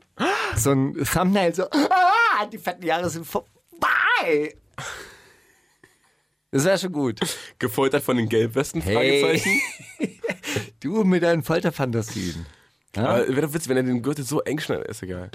so ein Thumbnail, so, ah, die fetten Jahre sind vorbei. Das wäre schon gut. Gefoltert von den Gelbwesten? Hey. Fragezeichen. Du mit deinen Folterfantasien. Aber wäre doch witzig, wenn er den Gürtel so eng schneidet. Ist egal.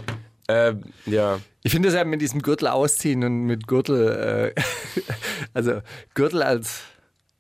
Ähm, ja. Ich finde es ja mit diesem Gürtel ausziehen und mit Gürtel, äh, also Gürtel als,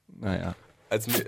naja, Als, äh,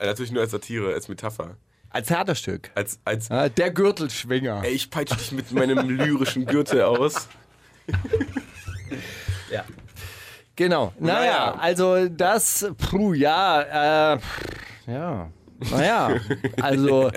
natürlich nur als Satire, als Metapher. als Theaterstück. Als, als Ja, der Gürtelschwinger. ey, ich peitsche dich mit meinem lyrischen Gürtel aus. Genau. Naja, Naja. also das, puh, ja, äh, ja, naja, also,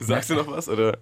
Sagst du noch was? Oder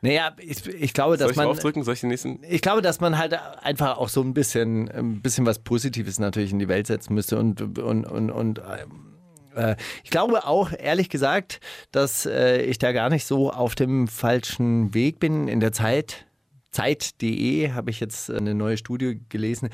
naja, ich, ich glaube, soll dass ich man, aufdrücken? Soll ich den nächsten? ich glaube, dass man halt einfach auch so ein bisschen, ein bisschen was Positives natürlich in die Welt setzen müsste und, und, und, und ähm, äh, ich glaube auch, ehrlich gesagt, dass äh, ich da gar nicht so auf dem falschen Weg bin. In der Zeit, Zeit.de habe ich jetzt eine neue Studie gelesen.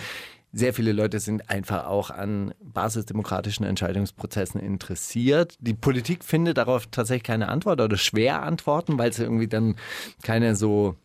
Sehr viele Leute sind einfach auch an basisdemokratischen Entscheidungsprozessen interessiert. Die Politik findet darauf tatsächlich keine Antwort oder schwer Antworten, weil es irgendwie dann keine so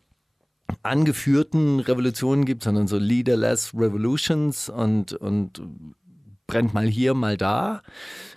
angeführten Revolutionen gibt, sondern so leaderless revolutions und, und brennt mal hier, mal da.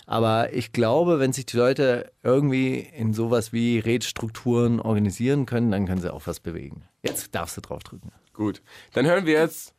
Aber ich glaube, wenn sich die Leute irgendwie in sowas wie Rätstrukturen organisieren können, dann können sie auch was bewegen. Jetzt darfst du drauf drücken. Gut. Dann hören wir jetzt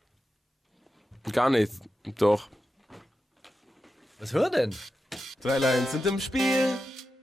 gar nichts. Doch. Was hör denn? Drei Lines sind im Spiel,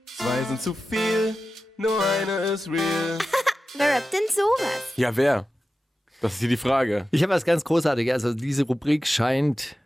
zwei sind zu viel, nur eine ist real. Wer rappt denn sowas? Ja, wer? Das ist hier die Frage. Ich habe was ganz Großartiges. Also diese Rubrik scheint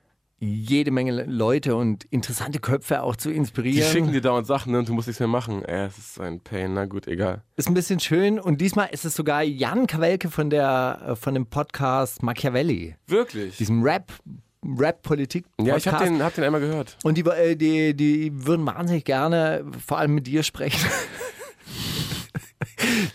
jede Menge Leute und interessante Köpfe auch zu Die inspirieren. schicken dir dauernd Sachen ne, und du musst nichts mehr machen. Ey, es ist ein Pain, na gut, egal. Ist ein bisschen schön und diesmal ist es sogar Jan Kawelke von, der, äh, von dem Podcast Machiavelli, Wirklich? diesem Rap, Rap-Politik-Podcast. Ja, ich habe den, hab den einmal gehört. Und die, äh, die, die würden wahnsinnig gerne, vor allem mit dir sprechen.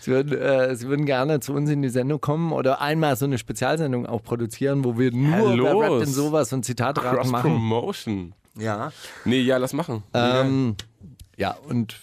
sie, würden, äh, sie würden gerne zu uns in die Sendung kommen oder einmal so eine Spezialsendung auch produzieren, wo wir nur Ja, wer rappt los. denn sowas und Zitatraten machen. Cross-Promotion. Ja. Nee, ja, lass machen. Ähm, ja, und,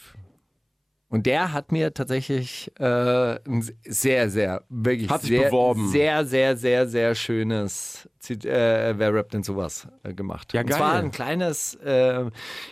und der hat mir tatsächlich äh, ein sehr, sehr, wirklich Hat sehr, beworben. sehr, sehr, sehr, sehr schönes Zit äh, Wer rappt denn sowas äh, gemacht. Ja, und geil. zwar ein kleines äh,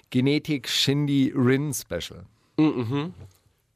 Genetik-Shindy-Rin-Special. Mhm.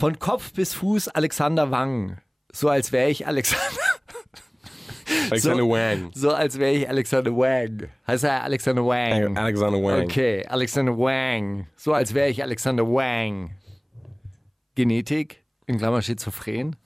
Von Kopf bis Fuß Alexander Wang. So als wäre ich Alexander. Alexander so, Wang. So als wäre ich Alexander Wang. Heißt er Alexander Wang? Alexander Wang. Okay, Alexander Wang. So als wäre ich Alexander Wang. Genetik, in Klammer schizophren.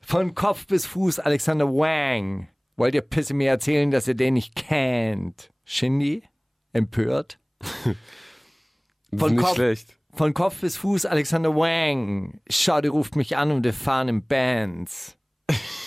Von Kopf bis Fuß Alexander Wang. Wollt ihr Pisse mir erzählen, dass ihr den nicht kennt? Shindy? Empört? Von Kopf, schlecht. Von Kopf bis Fuß Alexander Wang. Schau, die ruft mich an und wir fahren in Bands.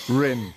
Rin.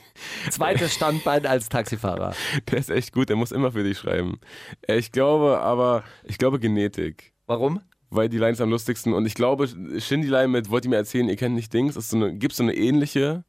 Zweites Standbein als Taxifahrer. Der ist echt gut, der muss immer für dich schreiben. Äh, Ich glaube aber, ich glaube Genetik. Warum? Weil die Line ist am lustigsten. Und ich glaube, Shindy Line mit, wollt ihr mir erzählen, ihr kennt nicht Dings, ist so eine, gibt so eine ähnliche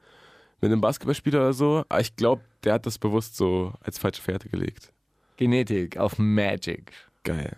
mit einem Basketballspieler oder so. Aber ich glaube, der hat das bewusst so als falsche Fährte gelegt. Genetik auf Magic. Geil.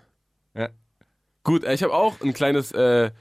Gut, äh, ich habe auch ein kleines äh,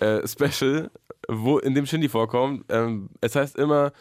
äh, Special, wo in dem Shindy vorkommt. Ähm, es heißt immer,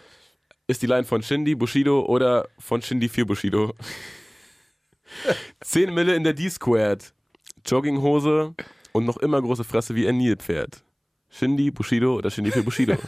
ist die Line von Shindy, Bushido oder von Shindy für Bushido. 10 Mille in der D-Squared. Jogginghose und noch immer große Fresse wie ein Nilpferd. Shindy, Bushido oder Shindy für Bushido.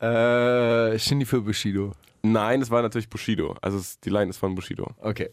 Äh, Shindy für Bushido. Nein, es war natürlich Bushido. Also es, die Line ist von Bushido. Okay.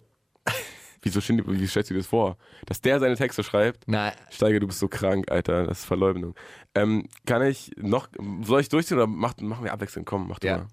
Wieso wie stellst du dir das vor? Dass der seine Texte schreibt? Nein. Steiger, du bist so krank, Alter. Das ist Verleumdung. Ähm, kann ich noch, soll ich durchziehen oder mach, machen wir abwechselnd? Komm, mach du Ja. mal.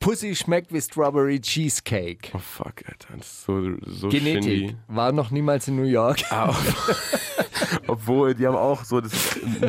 Pussy schmeckt wie Strawberry Cheesecake. Oh fuck, Alter. Das ist so, so Genetik. shindy. War noch niemals in New York. Ah, Obwohl, die haben auch so das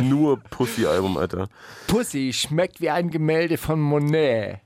nur Pussy-Album, Alter. Pussy schmeckt wie ein Gemälde von Monet.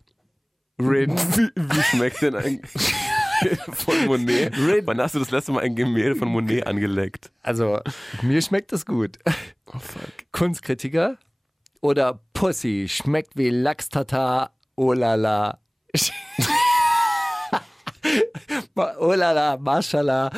Rin. Wie, wie schmeckt denn ein von Monet? Wann hast du das letzte Mal ein Gemälde von Monet angeleckt? Also, mir schmeckt das gut. Oh fuck. Kunstkritiker oder Pussy schmeckt wie Lachs-Tatar, oh la la. Oh la la, mashallah,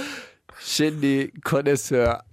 Shindy, Connoisseur.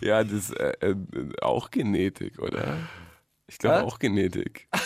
Ja, das ist äh, äh, auch Genetik, oder? Ich glaube auch Genetik.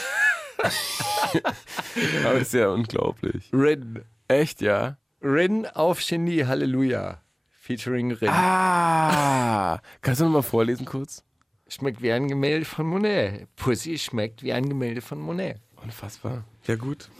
Aber das ist ja unglaublich. Rin. Echt, ja? Rin auf Shindy, Halleluja. Featuring Rin. Ah, kannst du nochmal vorlesen kurz? Schmeckt wie ein Gemälde von Monet. Pussy schmeckt wie ein Gemälde von Monet. Unfassbar. Ja, gut.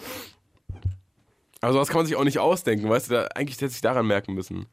Also das kann man sich auch nicht ausdenken, weißt du, da, eigentlich hätte sich daran merken müssen.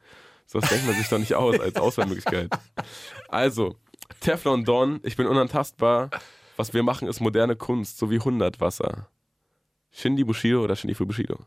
So das denkt man sich doch nicht aus als Auswahlmöglichkeit. Also, Teflon Don, ich bin unantastbar. Was wir machen, ist moderne Kunst, so wie 100 Wasser. Shindy Bushido oder Shindy für Bushido?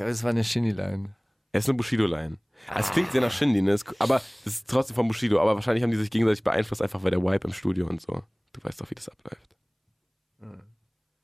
Ich glaube, es war eine Shindy-Line. Er ist eine Bushido-Line. Es klingt sehr nach Shindy, ne? Es- aber das ist trotzdem von Bushido. Aber wahrscheinlich haben die sich gegenseitig beeinflusst, einfach weil der Vibe im Studio und so. Du weißt doch, wie das abläuft.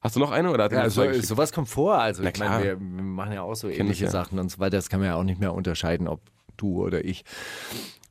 Hast du noch eine oder hat er Ja, so, sowas kommt vor. Also, Na ich meine, wir, wir machen ja auch so Kenn ähnliche ich ja. Sachen und so weiter. Das kann man ja auch nicht mehr unterscheiden, ob du oder ich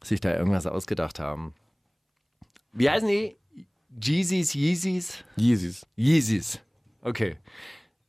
sich da irgendwas ausgedacht haben. Wie heißen die? Jeezys, Yeezys? Yeezys. Yeezys. Okay.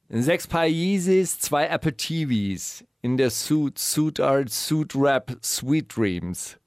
Sechs Paar Yeezys, zwei Apple TVs. In der Suit, Suit Art, Suit Rap, Sweet Dreams.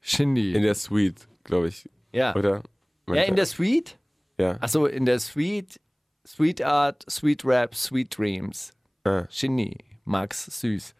Shindy. In der Suite, glaube ich. ja. Oder? ja, in der Suite? Ja. Achso, in der Suite, Sweet Art, Sweet Rap, Sweet Dreams. Ah. Shindy, Max, süß.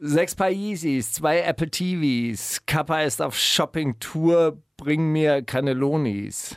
Sechs Paar Yeezys, zwei Apple TVs. Kappa ist auf Shopping-Tour, bring mir Cannellonis.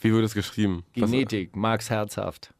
Wie wurde es geschrieben? Genetik, Max herzhaft.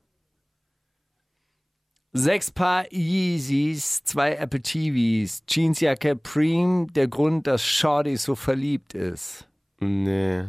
Sechs Paar Yeezys, zwei Apple TVs, Jeansjacke Preem, der Grund, dass Shorty so verliebt ist. Nee.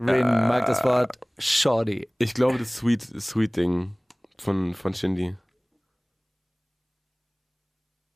Rin mag das Wort Shorty. Ich glaube, das Sweet, Sweet Ding von, von Shindy.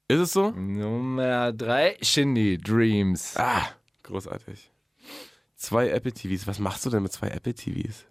Ist es so? Nummer drei, Shindy Dreams. Ah, großartig. Zwei Apple TVs. Was machst du denn mit zwei Apple TVs?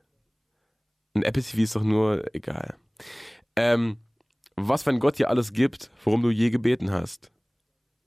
Ein Apple TV ist doch nur egal. Ähm, was, wenn Gott dir alles gibt, worum du je gebeten hast?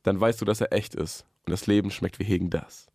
Dann weißt du, dass er echt ist. Und das Leben schmeckt wie Hegen das.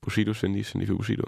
Bushido, Shindy, Shindy für Bushido.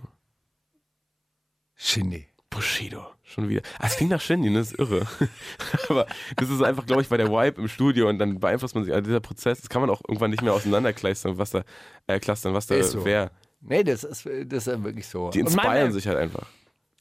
Shindy. Bushido. Schon wieder. Ah, es klingt nach Shindy, ne? das ist irre. Aber das ist einfach, glaube ich, bei der Vibe im Studio und dann beeinflusst man sich. Also dieser Prozess, das kann man auch irgendwann nicht mehr auseinanderklustern, was da, äh, clustern, was da Ist so. wer. Nee, das ist, das ist wirklich so. Die inspirieren manchmal- sich halt einfach.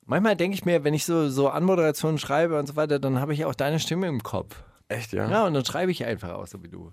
Manchmal denke ich mir, wenn ich so, so Anmoderationen schreibe und so weiter, dann habe ich auch deine Stimme im Kopf. Echt, ja? Ja, und dann schreibe ich einfach auch so wie du.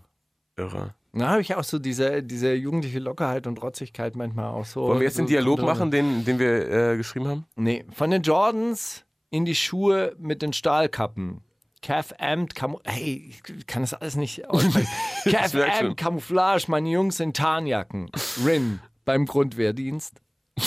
Irre. Dann habe ich auch so diese, diese jugendliche Lockerheit und Rotzigkeit manchmal auch so. Wollen wir jetzt so den Dialog drin. machen, den, den wir äh, geschrieben haben? Nee, von den Jordans in die Schuhe mit den Stahlkappen. Calf Amt, Camu hey, ich kann das alles nicht aussprechen. Schon. Amt, Camouflage, meine Jungs in Tarnjacken. Rin beim Grundwehrdienst.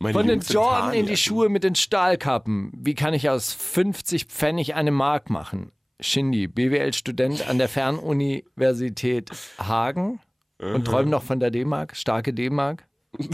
Von den Jordan in die. Schuhe mit den Stahlkappen. Wie kann ich aus 50 Pfennig eine Mark machen? Shindy, BWL-Student an der Fernuniversität Hagen und träumt noch von der D-Mark, starke D-Mark.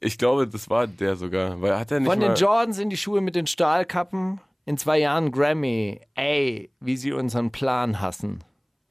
Ich glaube, das war der sogar. Weil hat er nicht Von den Jordans in die Schuhe mit den Stahlkappen. In zwei Jahren Grammy. Ey, wie sie unseren Plan hassen.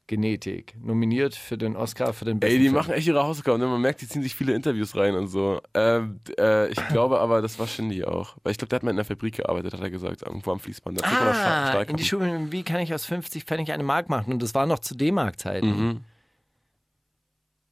Genetik. Nominiert für den Oscar für den besten Ey, die Film. machen echt ihre Hausaufgaben. ne? Man merkt, die ziehen sich viele Interviews rein und so. Ähm, äh, ich glaube aber, das war Shindy auch. Weil ich glaube, der hat mal in der Fabrik gearbeitet, hat er gesagt, irgendwo am Fließband. Da trägt man auch Sta- Ah, in die Schuhe, wie kann ich aus 50 Pfennig eine Mark machen? Und das war noch zu D-Mark-Zeiten. Mhm.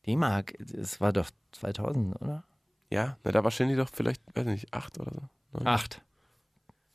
D-Mark, das war doch 2000, oder? Ja, na, da war Shindy doch vielleicht, weiß nicht, acht oder so. Neun. Acht.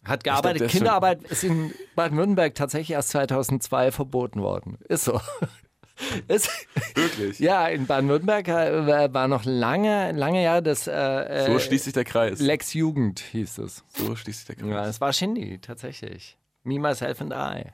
Hat glaub, gearbeitet. schon- Kinderarbeit ist in Baden-Württemberg tatsächlich erst 2002 verboten worden. Ist so. Ist, Wirklich? ja, in Baden-Württemberg äh, war noch lange, lange Jahre das äh, So äh, schließt sich der Kreis. Lex Jugend hieß es. So schließt sich der Kreis. Ja, es war Shindy, tatsächlich. Me, Myself and I.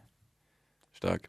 Stark.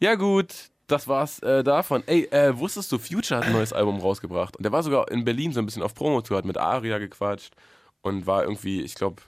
Ja. gut, das war's äh, davon. Ey, äh, wusstest du, Future hat ein neues Album rausgebracht. Und der war sogar in Berlin so ein bisschen auf Promotour, hat mit Aria gequatscht und war irgendwie, ich glaube,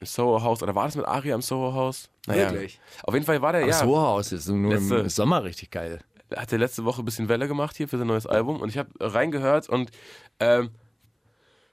im Soho House. Oder war das mit Aria im Soho House? Wirklich? Auf jeden Fall war der, Aber ja, so Haus ist nur im Letzte- Sommer richtig geil. hat der letzte Woche ein bisschen Welle gemacht hier für sein neues Album. Und ich habe reingehört und ähm,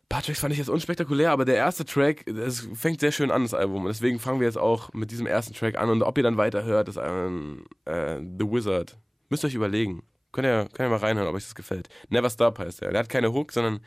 paar Tracks fand ich jetzt unspektakulär, aber der erste Track, das fängt sehr schön an, das Album. Und deswegen fangen wir jetzt auch mit diesem ersten Track an. Und ob ihr dann weiterhört, ist ein äh, The Wizard. Müsst ihr euch überlegen. Könnt ihr, könnt ihr mal reinhören, ob euch das gefällt. Never Stop heißt er. Der hat keine Hook, sondern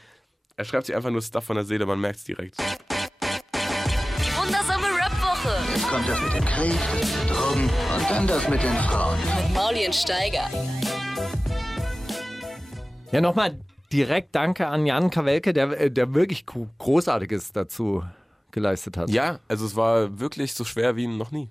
er schreibt sich einfach nur Stuff von der Seele, man merkt es direkt. Kommt das mit dem Krieg, Drogen und dann das mit den Frauen. mit Mauli und Steiger. Ja, nochmal direkt danke an Jan Kawelke, der, äh, der wirklich gro- Großartiges dazu geleistet hat. Ja, also es war wirklich so schwer wie noch nie.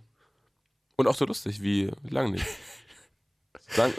Und auch so lustig wie lange nicht.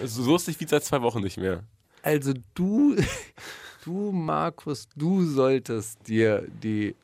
So lustig wie seit zwei Wochen nicht mehr. Also du, du Markus, du solltest dir die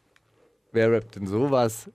Wer rappt denn sowas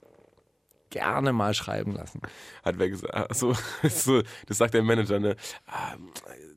gerne mal schreiben lassen. Hat wer gesagt. Ach So, so, das sagt der Manager, ne? Ah,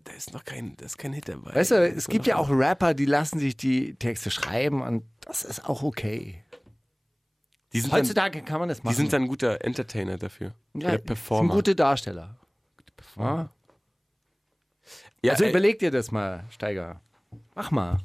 da ist noch kein, da ist kein Hit dabei. Weißt du, es gibt ja auch Rapper, die lassen sich die Texte schreiben und das ist auch okay. Sind, dann, Heutzutage kann man das machen. die sind dann ein guter Entertainer dafür. ja, Oder sind Performer. gute Darsteller. Ja. ja, Also ey, überleg dir das mal, Steiger. Mach mal.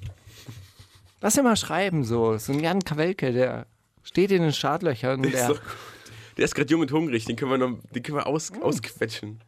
Lass dir mal schreiben, so. So ein Jan Kawelke, der steht in den Startlöchern. der ist doch gut. Der ist gerade jung und hungrig, den können wir, noch, den können wir aus, ausquetschen.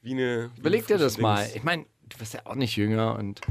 Wie eine. wie überleg dir das frische mal. Dings. Ich meine, du bist ja auch nicht jünger und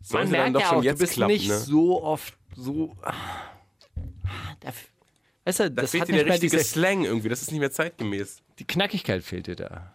Sollte man dann merkt doch ja schon auch, jetzt du bist klappen, nicht ne? so oft so. ah, Da, weißt du, Da das fehlt hat dir der richtige diese, Slang irgendwie, das ist nicht mehr zeitgemäß. die Knackigkeit fehlt dir da.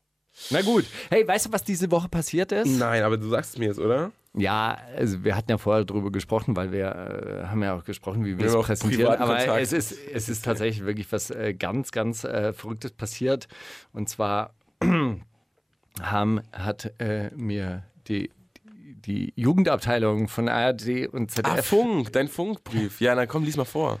Na gut. Hey, weißt du, was diese Woche passiert ist? Nein, aber du sagst es mir jetzt, oder? Ja, also wir hatten ja vorher drüber gesprochen, weil wir äh, haben ja auch gesprochen, wie wir Wir es präsentieren. Aber Kontakt. es ist, es ist tatsächlich wirklich was äh, ganz, ganz äh, Verrücktes passiert. Und zwar haben, hat äh, mir die, die, Jugendabteilung von ARD und Ah, ZDF, Funk, dein Funkbrief. Ja, na komm, lies mal vor.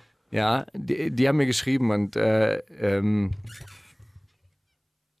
ja, die, die haben mir geschrieben und äh, ähm,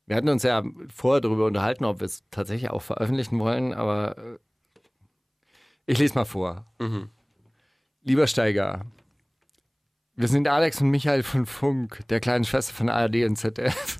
wir hatten uns ja vorher darüber unterhalten, ob wir es tatsächlich auch veröffentlichen wollen, aber äh, Ich lese mal vor. Lieber Steiger, wir sind Alex und Michael von Funk, der kleinen Schwester von ARD und ZDF.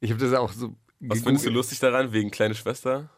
Ich habe das auch so. Was findest du gegoogelt. lustig daran, wegen kleine Schwester?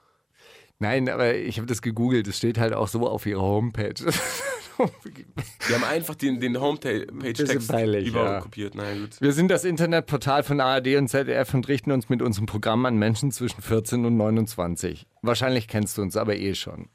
Nein, aber ich habe das gegoogelt. Es steht halt auch so auf ihrer Homepage. Die haben einfach den, den Homepage-Text überkopiert. Na ja, gut. Wir sind das Internetportal von ARD und ZDF und richten uns mit unserem Programm an Menschen zwischen 14 und 29. Wahrscheinlich kennst du uns aber eh schon.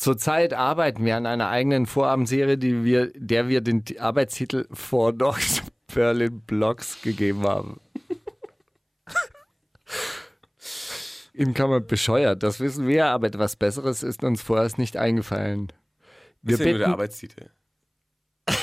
Zurzeit arbeiten wir an einer eigenen Vorabendserie, die wir, der wir den Arbeitstitel Four Dogs Berlin Blocks gegeben haben. Ihnen kann man bescheuert, das wissen wir, aber etwas Besseres ist uns vorerst nicht eingefallen. Wir Das ist ja nur der Arbeitstitel.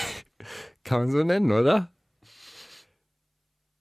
kann man so nennen, oder?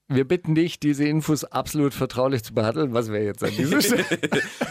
Wir bitten dich, diese Infos absolut vertraulich zu behandeln, was wäre jetzt an dieser Stelle?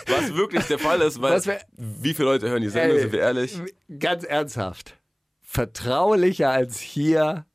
Was wirklich der Fall ist, weil wär- wie viele Leute hören die Sendung, Ey, sind wir ehrlich? Ganz ernsthaft. Vertraulicher als hier,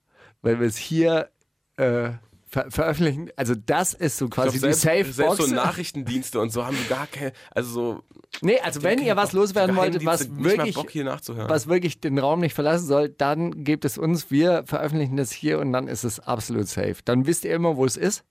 weil wir es hier äh, ver veröffentlichen. Also das ist so quasi glaub, die selbst, selbst so Nachrichtendienste und so haben die gar keine, also so nee, also wenn ihr was loswerden wolltet, was wirklich, Bock hier nachzuhören. was wirklich den Raum nicht verlassen soll, dann gebt es uns. Wir veröffentlichen das hier und dann ist es absolut safe. Dann wisst ihr immer, wo es ist.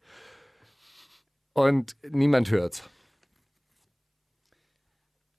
Und niemand hört's.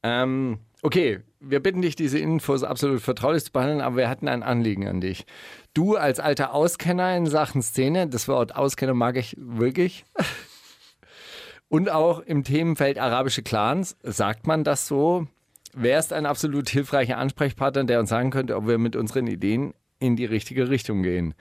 Ähm, okay, wir bitten dich, diese Infos absolut vertraulich zu behandeln, aber wir hatten ein Anliegen an dich. Du als alter Auskenner in Sachen Szene, das Wort Auskenner mag ich wirklich. Und auch im Themenfeld arabische Clans, sagt man das so? Wärst ein absolut hilfreicher Ansprechpartner, der uns sagen könnte, ob wir mit unseren Ideen in die richtige Richtung gehen.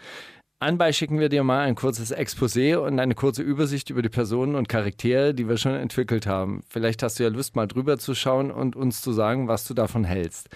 Anbei schicken wir dir mal ein kurzes Exposé und eine kurze Übersicht über die Personen und Charaktere, die wir schon entwickelt haben. Vielleicht hast du ja Lust, mal drüber zu schauen und uns zu sagen, was du davon hältst.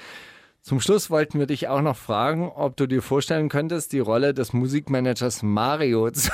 Zum Schluss wollten wir dich auch noch fragen, ob du dir vorstellen könntest, die Rolle des Musikmanagers Mario zu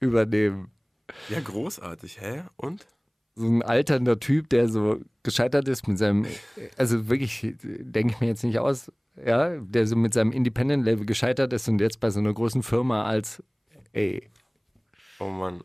übernehmen. ja, großartig, hä? Und? So ein alternder Typ, der so gescheitert ist mit seinem, also wirklich, denke ich mir jetzt nicht aus, ja, der so mit seinem Independent-Level gescheitert ist und jetzt bei so einer großen Firma als, ey, Oh Mann.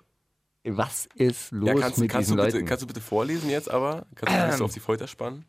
was ist los Ja, kannst, mit kannst, diesen du bitte, Leuten? kannst du bitte vorlesen jetzt aber? Kannst du so auf die Folter spannen?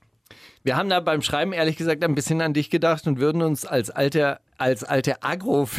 Wir haben da beim Schreiben ehrlich gesagt ein bisschen an dich gedacht und würden uns als alte, als alte agro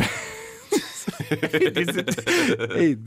ey,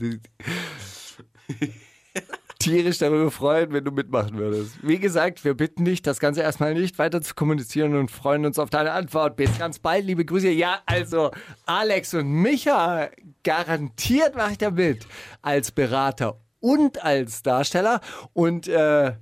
tierisch darüber freuen, wenn du mitmachen würdest. Wie gesagt, wir bitten dich, das Ganze erstmal nicht weiter zu kommunizieren und freuen uns auf deine Antwort. Bis ganz bald, liebe Grüße. Ja, also Alex und Micha, garantiert mache ich da mit. Als Berater und als Darsteller. Und äh,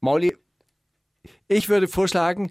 Mauli, ich würde vorschlagen,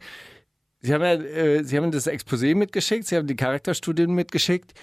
Sie haben ja äh, Sie haben das Exposé mitgeschickt, Sie haben die Charakterstudien mitgeschickt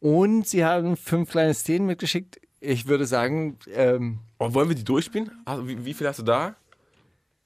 und Sie haben fünf kleine Szenen mitgeschickt. Ich würde sagen, ähm, Oh, wollen wir die durchspielen? Also, wie, wie viel hast du da?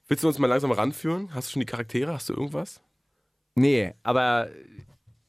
Willst du uns mal langsam ranführen? Hast du schon die Charaktere? Hast du irgendwas? nee, aber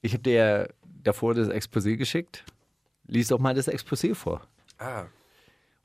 ich habe dir davor das Exposé geschickt. Lies doch mal das Exposé vor. Ah.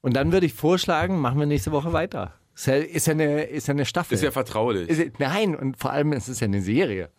Und dann würde ich vorschlagen, machen wir nächste Woche weiter. Ist ja, ist ja, eine, ist ja eine Staffel. Ist ja vertraulich. Ist nein, und vor allem ist es ja eine Serie.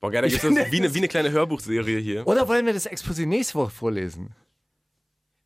Boah, geil, da gibt's das wie, eine, wie eine kleine Hörbuchserie hier. Oder wollen wir das Exposé nächste Woche vorlesen?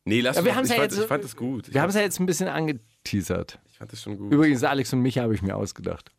Nee, lass Ja, wir ich, ja fand, jetzt- ich fand das gut. Ich, Wir haben es ja jetzt ein bisschen angeteasert. ich fand das schon gut. Übrigens, Alex und Micha habe ich mir ausgedacht.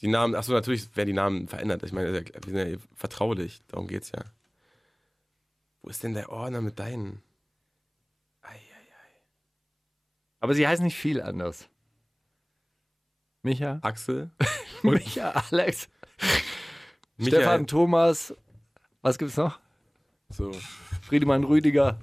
Die Namen, achso, natürlich werden die Namen verändert. Ich meine, wir sind ja vertraulich. Darum geht's ja. Wo ist denn der Ordner mit deinen? Ei, ei, Aber sie heißen nicht viel anders. Micha, Axel? Micha, Alex, Michael. Stefan, Thomas, was gibt's noch? So. Friedemann Rüdiger.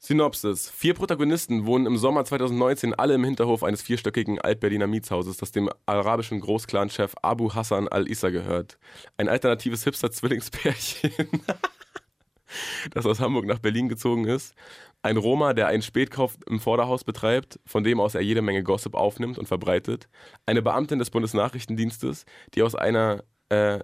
Synopsis. Vier Protagonisten wohnen im Sommer 2019 alle im Hinterhof eines vierstöckigen Altberliner Mietshauses, das dem arabischen Großclan-Chef Abu Hassan al-Issa gehört. Ein alternatives Hipster-Zwillingspärchen, das aus Hamburg nach Berlin gezogen ist. Ein Roma, der einen Spätkauf im Vorderhaus betreibt, von dem aus er jede Menge Gossip aufnimmt und verbreitet. Eine Beamtin des Bundesnachrichtendienstes, die aus einer äh,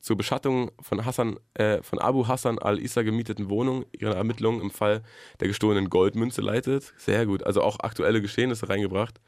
zur Beschattung von, Hassan, äh, von Abu Hassan al-Issa gemieteten Wohnung ihre Ermittlungen im Fall der gestohlenen Goldmünze leitet. Sehr gut, also auch aktuelle Geschehnisse reingebracht.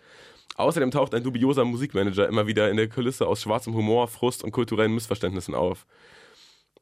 Außerdem taucht ein dubioser Musikmanager immer wieder in der Kulisse aus schwarzem Humor, Frust und kulturellen Missverständnissen auf.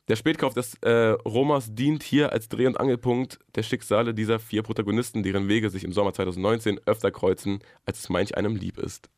Der Spätkauf des äh, Romas dient hier als Dreh- und Angelpunkt der Schicksale dieser vier Protagonisten, deren Wege sich im Sommer 2019 öfter kreuzen, als es manch einem lieb ist.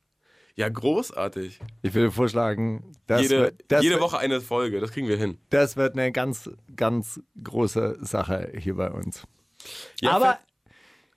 Ja, großartig. Ich würde vorschlagen, jede wird, jede wird, Woche eine Folge, das kriegen wir hin. das wird eine ganz, ganz große Sache hier bei uns. Ja, Aber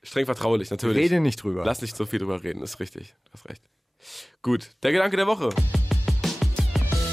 streng vertraulich, natürlich. rede nicht drüber. Lass nicht so viel drüber reden, ist richtig. Hast recht. Gut, der Gedanke der Woche.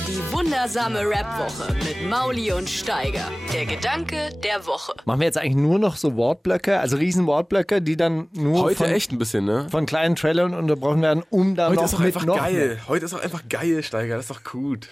Die wundersame Rap-Woche mit Mauli und Steiger. Der Gedanke der Woche. Machen wir jetzt eigentlich nur noch so Wortblöcke, also riesen Wortblöcke, die dann nur Heute von, echt ein bisschen, ne? von kleinen Trailern unterbrochen werden, um dann Heute noch ist doch mit einfach noch geil. Heute ist doch einfach geil, Steiger. Das ist doch gut.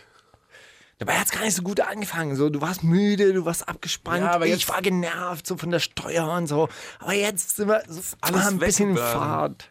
Dabei hat es gar nicht so gut angefangen. So, du warst müde, du warst abgespannt. Ja, aber ich war genervt so von der Steuer und so. Aber jetzt sind wir so alles ein bisschen in. Fahrt.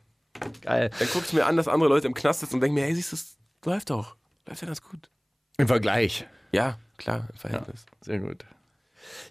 Geil. Dann guck ich mir an, dass andere Leute im Knast sitzen und denken mir, hey, siehst du, es läuft doch. Läuft ja ganz gut. Im Vergleich. Ja, klar, im Verhältnis. Sehr gut.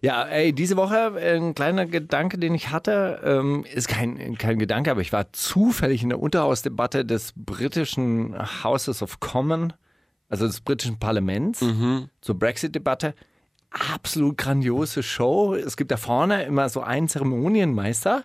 Ja, ey, diese Woche äh, ein kleiner Gedanke, den ich hatte, ähm, ist kein, kein Gedanke, aber ich war zufällig in der Unterhausdebatte des britischen Houses of Commons, also des britischen Parlaments, zur Brexit-Debatte. Absolut grandiose Show. Es gibt da vorne immer so einen Zeremonienmeister,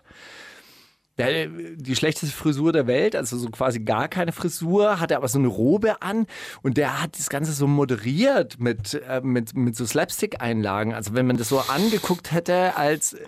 der, die schlechteste Frisur der Welt, also so quasi gar keine Frisur, hatte aber so eine Robe an und der hat das Ganze so moderiert mit, äh, mit, mit so Slapstick-Einlagen. Also wenn man das so angeguckt hätte, als äh,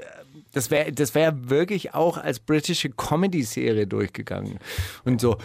das wäre das wär wirklich auch als britische Comedy-Serie durchgegangen. Und so,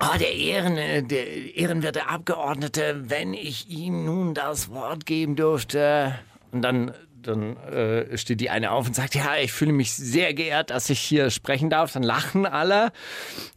Oh, der, Ehren, äh, der ehrenwerte Abgeordnete, wenn ich ihm nun das Wort geben dürfte. Und dann, dann äh, steht die eine auf und sagt, ja, ich fühle mich sehr geehrt, dass ich hier sprechen darf. Dann lachen alle.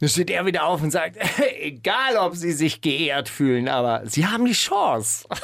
Dann steht er wieder auf und sagt, egal, ob sie sich geehrt fühlen, aber sie haben die Chance.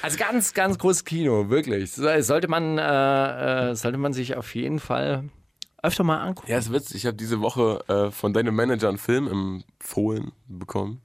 Also ganz, ganz großes Kino, wirklich. So- Sollte man, äh, äh, sollte man sich auf jeden Fall öfter mal angucken. Ja, ist witzig. Ich habe diese Woche äh, von deinem Manager einen Film empfohlen bekommen.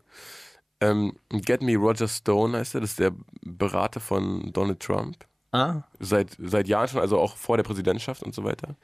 Ähm, Get Me Roger Stone heißt er. Das ist der Berater von Donald Trump. Ah, Seit, seit Jahren schon, also auch vor der Präsidentschaft und so weiter.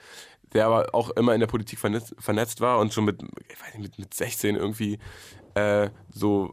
Der aber auch immer in der Politik vernetzt, vernetzt war und schon mit, ich weiß nicht, mit, mit 16 irgendwie äh, so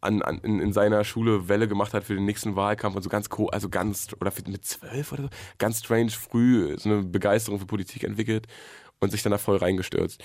an, an, in, in seiner Schule Welle gemacht hat für den nächsten Wahlkampf und so ganz, co- also ganz, oder mit zwölf oder so, ganz strange früh so eine Begeisterung für Politik entwickelt und sich dann da voll reingestürzt.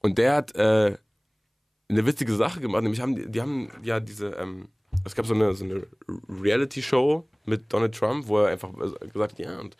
Und der hat äh, eine witzige Sache gemacht, nämlich haben die, die haben ja diese, ähm, es gab so eine, so eine Reality-Show mit Donald Trump, wo er einfach gesagt hat, ja, und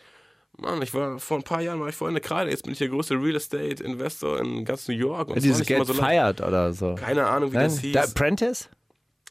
Mann, ich war vor ein paar Jahren war ich vorhin in der Kreide, jetzt bin ich der größte Real Estate Investor in ganz New York. Und dieses Get so. Fired oder so. Keine Ahnung, wie Nein? das hieß. The Apprentice?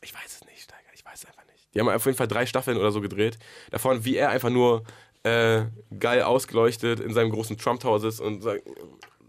Ich weiß es nicht, Steiger, ich weiß es einfach nicht. Die haben auf jeden Fall drei Staffeln oder so gedreht. Davon, wie er einfach nur äh, geil ausgeleuchtet in seinem großen Trump-Haus ist und sagt,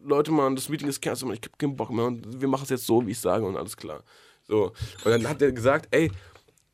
Leute, Mann, das Meeting ist cancelled, ich hab keinen Bock mehr und wir machen es jetzt so, wie ich sage und alles klar. So. Und dann hat er gesagt, ey,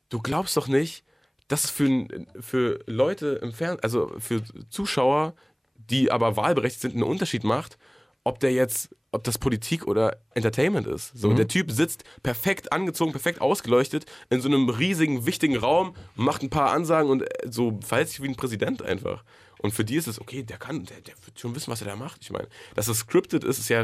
du glaubst doch nicht, dass es für, für Leute im Fernsehen, also für Zuschauer, die aber wahlberechtigt sind, einen Unterschied macht, ob der jetzt, ob das Politik oder Entertainment ist. So, der Typ sitzt perfekt angezogen, perfekt ausgeleuchtet in so einem riesigen, wichtigen Raum, macht ein paar Ansagen und äh, so verhält sich wie ein Präsident einfach. Und für die ist es, okay, der kann, der, der wird schon wissen, was er da macht. Ich meine, dass es scripted ist, ist ja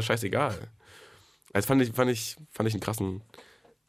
scheißegal. Also fand ich, fand ich, fand ich einen krassen,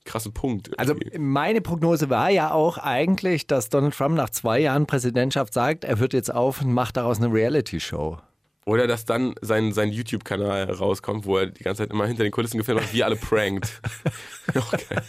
krassen Punkt. Also irgendwie. meine Prognose war ja auch eigentlich, dass Donald Trump nach zwei Jahren Präsidentschaft sagt, er hört jetzt auf und macht daraus eine Reality-Show. Oder dass dann sein, sein YouTube-Kanal rauskommt, wo er die ganze Zeit immer hinter den Kulissen gefilmt hat, wie alle prankt. okay.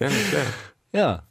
Ja, klar. Ja,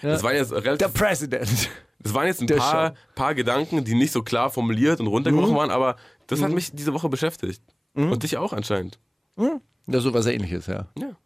Das waren jetzt der relativ, President. Das waren jetzt ein paar, paar Gedanken, die nicht so klar formuliert und runtergebrochen waren, aber das hat mich diese Woche beschäftigt. Und dich auch anscheinend. Ja, sowas ähnliches, ja. Ja.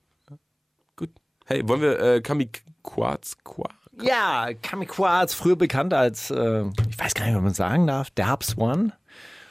Gut. Hey, wollen wir äh, Kamikwarz? Qua? Ja, Kamikaze, früher bekannt als, äh, ich weiß gar nicht, ob man sagen darf, Derbs One.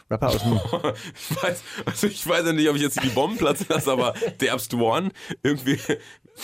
Rapper aus dem Ich weiß, also ich weiß ja nicht, ob ich jetzt die Bomben platzen lasse, aber der One irgendwie.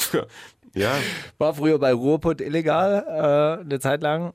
ja. War früher bei Ruhrpott illegal, äh, eine Zeit lang.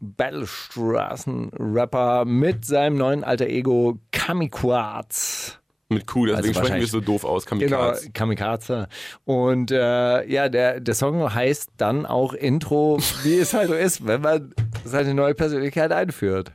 Battlestraßen-Rapper mit seinem neuen alter Ego Kamikaze. Mit Q, deswegen Also sprechen wir so doof aus. Genau, Kamikaze. Kamikaze. Und äh, ja, der, der Song heißt dann auch Intro, wie es halt so ist, wenn man seine neue Persönlichkeit einführt.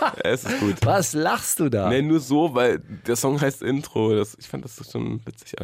Ja, es ist gut. Was lachst du da? Nee, nur so, weil der Song heißt Intro. Das, ich fand das schon witzig.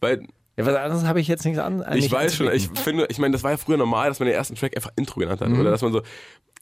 Weil Ja, was anderes habe ich jetzt nicht an. Ich nicht weiß schon, ich finde, ich meine, das war ja früher normal, dass man den ersten Track einfach Intro genannt hat. Mhm. Oder dass man so.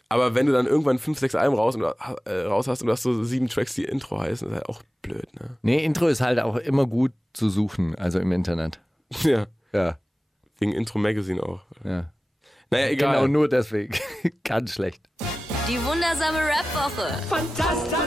Aber wenn du dann irgendwann fünf, sechs Alben raus, und, äh, raus hast und du hast so sieben Tracks, die Intro heißen, ist halt auch blöd, ne? Nee, Intro ist halt auch immer gut zu suchen, also im Internet. Ja. Ja, Wegen Intro Magazine auch. ja. Naja, egal. Genau nur deswegen. Ganz schlecht. Die wundersame Rap-Woche. Fantastisch.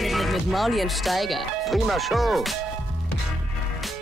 Mit, mit Mauli und Steiger. Prima Show.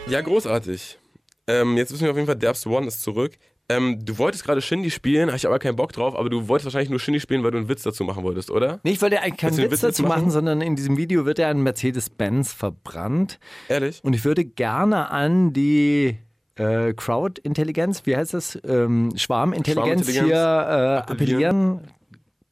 Ja, großartig. Ähm, jetzt wissen wir auf jeden Fall, Derbst One ist zurück. Ähm, du wolltest gerade Shindy spielen, habe ich aber keinen Bock drauf, aber du wolltest wahrscheinlich nur Shindy spielen, weil du einen Witz dazu machen wolltest, oder? Nee, ich wollte eigentlich keinen Witz Witz dazu machen? machen, sondern in diesem Video wird ja ein Mercedes-Benz verbrannt. Ehrlich? Und ich würde gerne an die äh, Crowd-Intelligenz, wie heißt das? Ähm, Schwarmintelligenz Schwarmintelligenz hier äh, appellieren.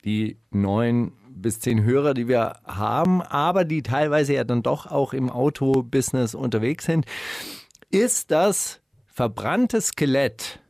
Die neun bis zehn Hörer, die wir haben, aber die teilweise ja dann doch auch im Autobusiness unterwegs sind, ist das verbrannte Skelett,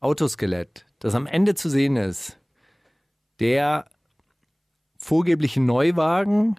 Autoskelett, das am Ende zu sehen ist, der vorgebliche Neuwagen,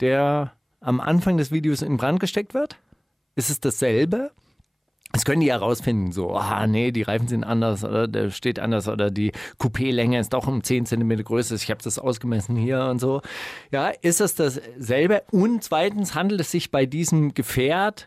der am Anfang des Videos in Brand gesteckt wird? Ist es dasselbe? Das können die ja rausfinden, so, ah nee, die Reifen sind anders oder der steht anders oder die Coupé-Länge ist doch um 10 cm größer, ich habe das ausgemessen hier und so. Ja, ist es dasselbe? Und zweitens handelt es sich bei diesem Gefährt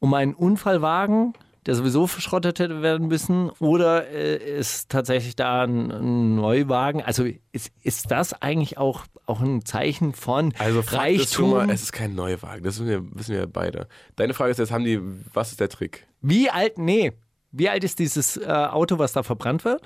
um einen Unfallwagen, der sowieso verschrottet hätte werden müssen, oder äh, ist tatsächlich da ein, ein Neuwagen? Also ist, ist das eigentlich auch, auch ein Zeichen von Also Reichtum? mal, es ist kein Neuwagen, das wissen wir, wissen wir beide. Deine Frage ist jetzt, haben die, was ist der Trick? Wie alt, nee, wie alt ist dieses äh, Auto, was da verbrannt wird?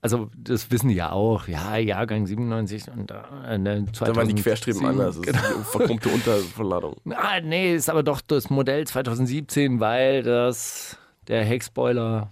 Also, das wissen die ja auch. Ja, Jahrgang 97 und äh, 2007. Da waren die Querstreben anders, das ist eine verkrumpte Unterverladung. Ah, nee, ist aber doch das Modell 2017, weil das der Heckspoiler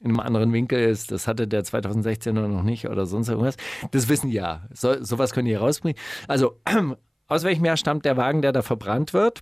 in einem anderen Winkel ist. Das hatte der 2016 noch nicht oder sonst irgendwas. Das wissen die ja. So, sowas können die rausbringen. Also, aus welchem Jahr stammt der Wagen, der da verbrannt wird?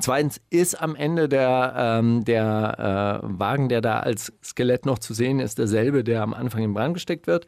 Zweitens ist am Ende der, ähm, der äh, Wagen, der da als Skelett noch zu sehen ist, derselbe, der am Anfang in Brand gesteckt wird.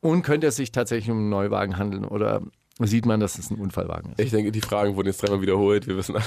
Und könnte es sich tatsächlich um einen Neuwagen handeln oder sieht man, dass es ein Unfallwagen ist? Ich denke, die Fragen wurden jetzt dreimal wiederholt, wir wissen alle.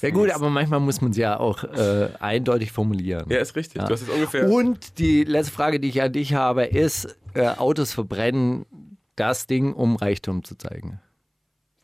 Ja gut, aber manchmal muss man es ja auch äh, eindeutig formulieren. Ja, ist richtig. Ja. Du hast jetzt ungefähr. Und die letzte Frage, die ich an dich habe, ist, äh, Autos verbrennen das Ding, um Reichtum zu zeigen.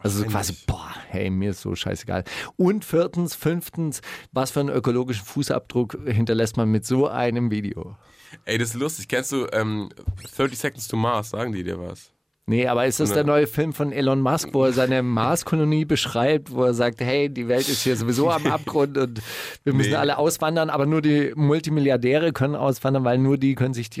Also so quasi, boah, hey, mir ist so scheißegal. Und viertens, fünftens, was für einen ökologischen Fußabdruck hinterlässt man mit so einem Video? Ey, das ist lustig. Kennst du ähm, 30 Seconds to Mars? Sagen die dir was? Nee, aber ist das der neue Film von Elon Musk, wo er seine Marskolonie beschreibt, wo er sagt, hey, die Welt ist hier sowieso am Abgrund und wir müssen Nee. alle auswandern, aber nur die Multimilliardäre können auswandern, weil nur die können sich die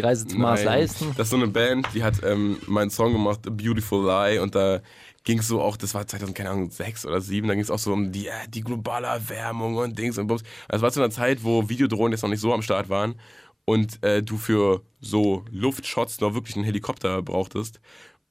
Reise zum Mars leisten. Das ist so eine Band, die hat ähm, meinen Song gemacht, A Beautiful Lie, und da ging es so auch, das war 2000, keine Ahnung, sechs oder sieben, da ging es auch so um die, äh, die globale Erwärmung und Dings und Bums. Also war zu einer Zeit, wo Videodrohnen jetzt noch nicht so am Start waren und äh, du für so Luftshots noch wirklich einen Helikopter brauchtest.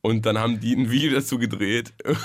Und dann haben die ein Video dazu gedreht.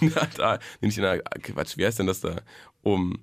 In der, nee, nicht in der, Quatsch, wie heißt denn das da? Um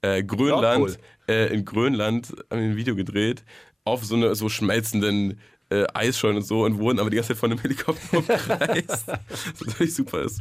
äh, Grönland, äh, in Grönland haben die ein Video gedreht, auf so eine so schmelzenden äh, Eisschollen und so und wurden aber die ganze Zeit von einem Helikopter umkreist. was natürlich super ist.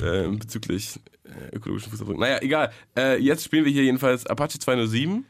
Äh, bezüglich äh, ökologischen Fußabdruck. Naja, egal. Äh, jetzt spielen wir hier jedenfalls Apache 207,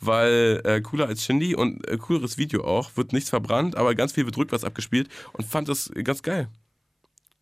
weil äh, cooler als Shindy und äh, cooleres Video auch. Wird nichts verbrannt, aber ganz viel wird rückwärts abgespielt und fand das ganz geil.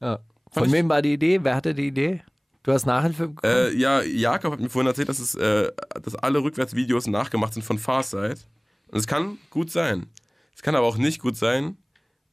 Ja. Von wem war die Idee? Wer hatte die Idee? Du hast Nachhilfe bekommen? Äh, ja, Jakob hat mir vorhin erzählt, dass, es, dass alle Rückwärtsvideos nachgemacht sind von Farsight. Und es kann gut sein. Es kann aber auch nicht gut sein.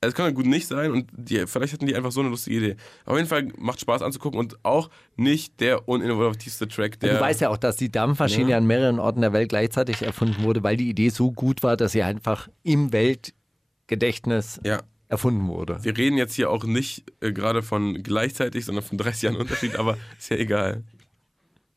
Also Es kann gut nicht sein und die, vielleicht hatten die einfach so eine lustige Idee. Auf jeden Fall macht Spaß anzugucken und auch nicht der uninnovativste Track, der. du weißt ja auch, dass die Dampfmaschine Ja. an mehreren Orten der Welt gleichzeitig erfunden wurde, weil die Idee so gut war, dass sie einfach im Weltgedächtnis ja, erfunden wurde. wir reden jetzt hier auch nicht äh, gerade von gleichzeitig, sondern von 30 Jahren Unterschied, aber ist ja egal.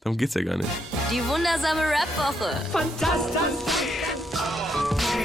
Darum geht's ja gar nicht. Die wundersame Rap-Woche. Fantastisch.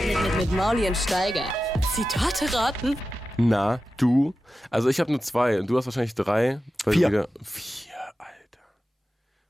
Mit, mit, mit Mauli und Steiger. Zitate raten. Na, du? Also ich habe nur zwei und du hast wahrscheinlich drei. weil Vier. Wieder, vier, Alter.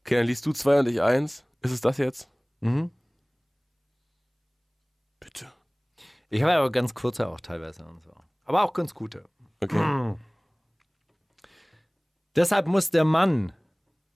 Okay, dann liest du zwei und ich eins. Ist es das jetzt? Mhm. Bitte. Ich habe aber ganz kurze auch teilweise und so. Aber auch ganz gute. Okay. Deshalb muss der Mann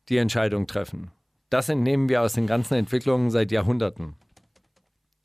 die Entscheidung treffen. Das entnehmen wir aus den ganzen Entwicklungen seit Jahrhunderten.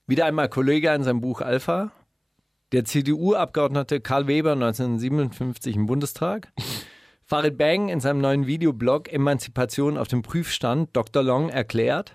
Wieder einmal Kollege in seinem Buch Alpha, der CDU-Abgeordnete Karl Weber 1957 im Bundestag, Farid Bang in seinem neuen Videoblog Emanzipation auf dem Prüfstand Dr. Long erklärt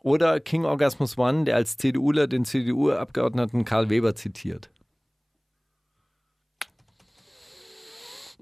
oder King Orgasmus One, der als CDUler den CDU-Abgeordneten Karl Weber zitiert.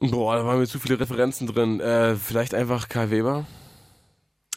Boah, da waren mir zu viele Referenzen drin. Äh, vielleicht einfach Karl Weber?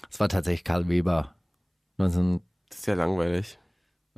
Es war tatsächlich Karl Weber. 19, Das ist ja langweilig.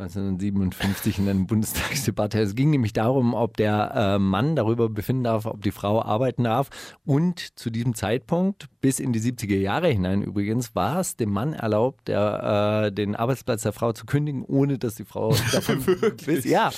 1957 in einer Bundestagsdebatte. Es ging nämlich darum, ob der äh, Mann darüber befinden darf, ob die Frau arbeiten darf. Und zu diesem Zeitpunkt, bis in die 70er Jahre hinein übrigens, war es dem Mann erlaubt, der, äh, den Arbeitsplatz der Frau zu kündigen, ohne dass die Frau davon Wirklich? Ja.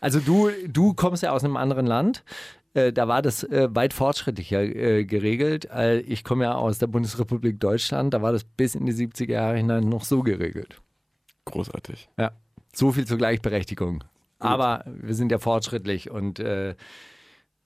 Also du, du kommst ja aus einem anderen Land. Äh, Da war das äh, weit fortschrittlicher äh, geregelt. Ich komme ja aus der Bundesrepublik Deutschland. Da war das bis in die 70er Jahre hinein noch so geregelt. Großartig. Ja, so viel zur Gleichberechtigung. Aber wir sind ja fortschrittlich und äh,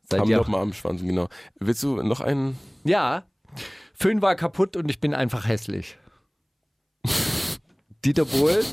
seit Haben Jahr doch mal am Schwanz, genau. Willst du noch einen? Ja, Föhn war kaputt und ich bin einfach hässlich. Dieter Bohlen.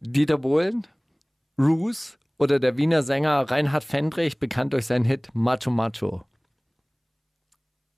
Dieter Bohlen, Roos oder der Wiener Sänger Reinhard Fendrich, bekannt durch seinen Hit Macho Macho.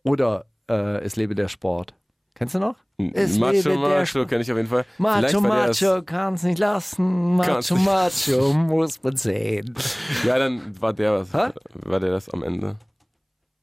Oder äh, Es lebe der Sport. Kennst du noch? Es Macho Macho kenne ich auf jeden Fall. Macho Macho kann's nicht lassen. Macho Macho muss man sehen. Ja, dann war der was. Hä? War der das am Ende?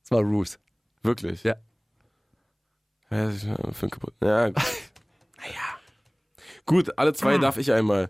Das war Roos. Wirklich? Ja. Ja, für kaputt. Ja, gut. naja. Gut, alle zwei darf ich einmal.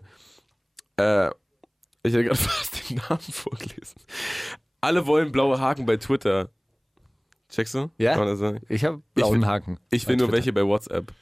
Äh, ich hätte gerade fast den Namen vorgelesen. Alle wollen blaue Haken bei Twitter. Checkst du? Ja. Kann man das sagen? Ich habe Ich blauen will- Haken. Ich will nur Twitter. welche bei WhatsApp.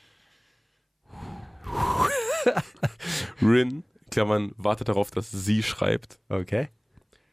Rin, in Klammern, wartet darauf, dass sie schreibt. Okay.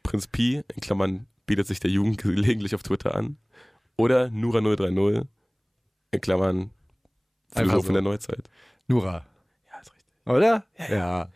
Prinz Pi, in Klammern, bietet sich der Jugend gelegentlich auf Twitter an. Oder Nura030, in Klammern, Philosoph so. in der Neuzeit. Nura. Ja, ist richtig. Oder? Ja.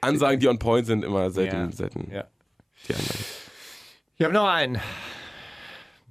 Ansagen, die on point sind, immer selten, Ja. selten Ja. die Anlagen. Ich habe noch einen.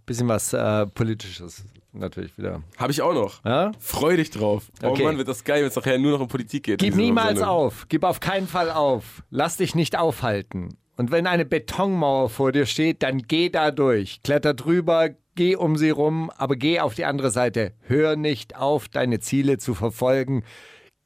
Bisschen was äh, Politisches natürlich wieder. Habe ich auch noch. Ja? Freu dich drauf. Oh Okay. Mann, wird das geil, wenn es nachher nur noch um Politik geht. Gib niemals Sendung. auf. Gib auf keinen Fall auf. Lass dich nicht aufhalten. Und wenn eine Betonmauer vor dir steht, dann geh da durch. Kletter drüber, geh um sie rum, aber geh auf die andere Seite. Hör nicht auf, deine Ziele zu verfolgen.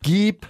Gib,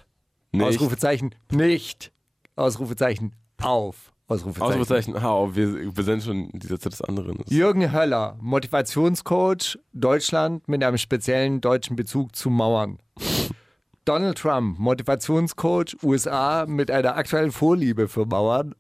Nicht. Ausrufezeichen, nicht, Ausrufezeichen, auf. Ausrufezeichen. Ausrufezeichen, hau, wir, wir sind schon dieser Zeit des anderen. Jürgen Höller, Motivationscoach Deutschland mit einem speziellen deutschen Bezug zu Mauern. Donald Trump, Motivationscoach USA mit einer aktuellen Vorliebe für Mauern.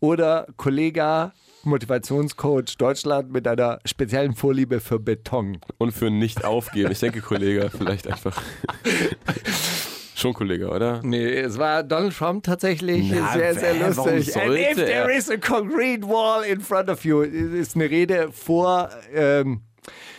Oder Kollega, Motivationscoach Deutschland mit einer speziellen Vorliebe für Beton. Und für nicht aufgeben. Ich denke, Kollege, vielleicht einfach. Schon Kollege, oder? Nee, es war Donald Trump tatsächlich Na, sehr, sehr wer- lustig. And if there er? is a concrete wall in front of you, ist eine Rede vor, ähm,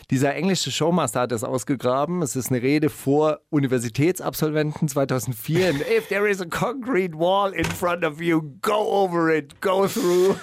dieser englische Showmaster hat das ausgegraben. Es ist eine Rede vor Universitätsabsolventen 2004. And if there is a concrete wall in front of you, go over it, go through,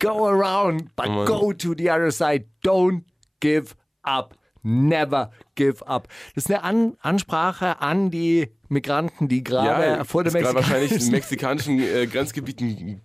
go around, but Oh go to the other side. Don't give up. Never give up. Das ist eine An Ansprache an die Migranten, die gerade vor der ist gerade wahrscheinlich in mexikanischen äh, Grenzgebieten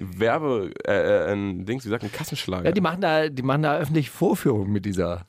Werbe, äh, äh, ein Dings, wie sagt ein Kassenschlager. Ja, die machen da, die machen da öffentlich Vorführung mit dieser,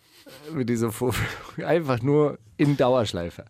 mit dieser Vorführung. Einfach nur in Dauerschleife.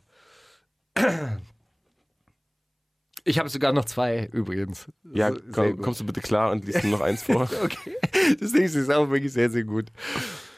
Ich habe sogar noch zwei übrigens. Ja, komm, kommst du bitte klar und liest nur noch eins vor. Okay, das nächste ist auch wirklich sehr, sehr gut.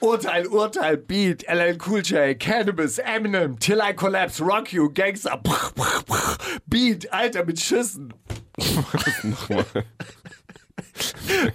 Urteil, Urteil, Beat, LL Cool J, Cannabis, Eminem, Till I Collapse, Rock You, Gangster, brr, brr, brr, Beat, Alter mit Schüssen. Nochmal.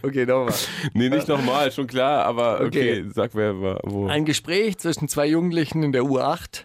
Okay, nochmal. Nee, nicht nochmal, schon klar, aber okay, Okay. sag wer wo. Ein Gespräch zwischen zwei Jugendlichen in der U8.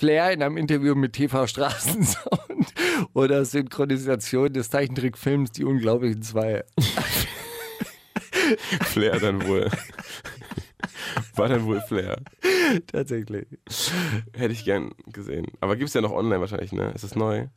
Flair in einem Interview mit TV Straßensound oder Synchronisation des Zeichentrickfilms Die Unglaublichen Zwei. Flair dann wohl. War dann wohl Flair. Tatsächlich. Hätte ich gern gesehen. Aber gibt's ja noch online wahrscheinlich, ne? Ist das neu?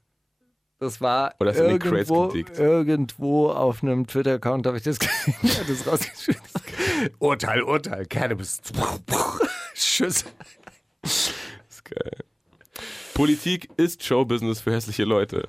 Das war Oder irgendwo, irgendwo auf einem Twitter-Account, habe ich das das rausgeschrieben. Urteil, Urteil, Cannabis. Tschüss. ist geil. Politik ist Showbusiness für hässliche Leute.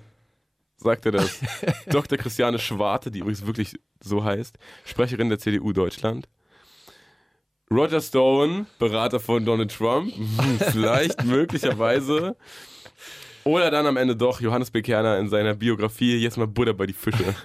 Sagte das Dr. Christiane Schwarte, die übrigens wirklich so heißt, Sprecherin der CDU Deutschland. Roger Stone, Berater von Donald Trump, hm, vielleicht, möglicherweise. Oder dann am Ende doch Johannes Bekerner in seiner Biografie, jetzt mal Butter bei die Fische.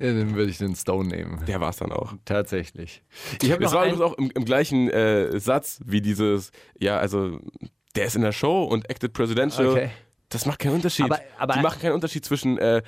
Ja, dann würde ich den Stone nehmen. Der war es dann auch. Tatsächlich. Ich habe Das war übrigens auch im, im gleichen äh, Satz wie dieses, ja, also der ist in der Show und acted presidential. Okay. Das macht keinen Unterschied. Aber- aber- Die machen keinen Unterschied zwischen äh,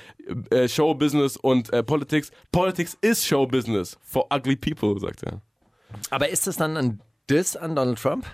äh, Showbusiness und äh, Politics. Politics is Showbusiness for ugly people, sagt er. aber ist das dann ein Diss an Donald Trump?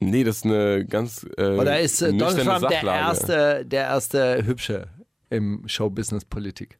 Nee, das ist eine ganz äh, Oder ist äh, Donald Trump der Sachlage. erste, der erste Hübsche im Showbusiness-Politik?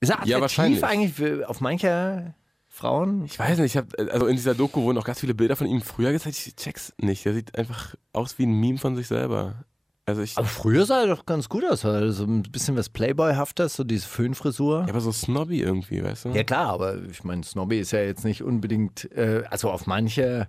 Ist er Ja, attraktiv wahrscheinlich. eigentlich für, auf manche Frauen? Ich weiß nicht, ich hab, also in dieser Doku wurden auch ganz viele Bilder von ihm früher gezeigt. Ich check's nicht. Der sieht einfach aus wie ein Meme von sich selber. Also ich, Aber früher sah er doch ganz gut aus. Also so ein bisschen was Playboy-haftes, so diese Föhnfrisur. ja, aber so snobby irgendwie, weißt du? Ja klar, aber ich meine, Snobby ist ja jetzt nicht unbedingt, äh, also auf manche,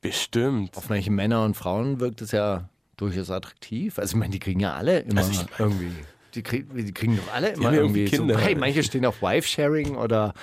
Bestimmt. auf manche Männer und Frauen wirkt es ja durchaus attraktiv. Also ich meine, die kriegen ja alle immer Also ich mein- irgendwie. Die, krieg, die kriegen doch alle immer irgendwie, irgendwie Kinder. So, hey, manche stehen auf Wife-Sharing oder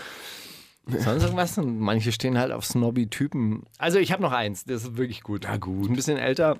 sonst irgendwas und manche stehen halt auf Snobby-Typen. Also ich habe noch eins, das ist wirklich gut. Na gut. Ein bisschen älter,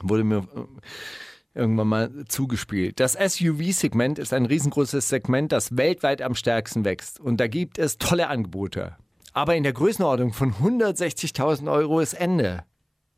wurde mir äh, irgendwann mal zugespielt. Das SUV-Segment ist ein riesengroßes Segment, das weltweit am stärksten wächst. Und da gibt es tolle Angebote. Aber in der Größenordnung von 160.000 Euro ist Ende.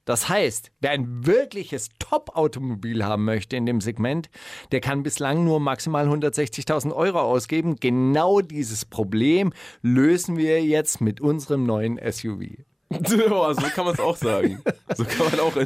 Das heißt, wer ein wirkliches Top-Automobil haben möchte in dem Segment, der kann bislang nur maximal 160.000 Euro ausgeben. Genau dieses Problem lösen wir jetzt mit unserem neuen SUV. so kann man es auch sagen. So kann man auch.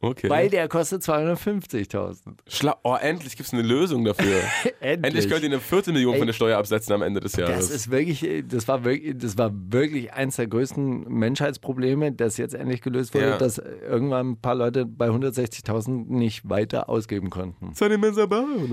Okay. Weil der kostet 250.000. Schla oh, endlich gibt es eine Lösung dafür. endlich könnt ihr eine Viertelmillion Ey. von der Steuer absetzen am Ende des Jahres. Das ist wirklich, das war wirklich, das war wirklich eins der größten Menschheitsprobleme, das jetzt endlich gelöst wurde, Ja. dass irgendwann ein paar Leute bei 160.000 nicht weiter ausgeben konnten.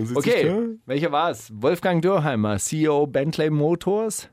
sitzt sich Okay, welcher war es? Wolfgang Dürheimer, CEO Bentley Motors.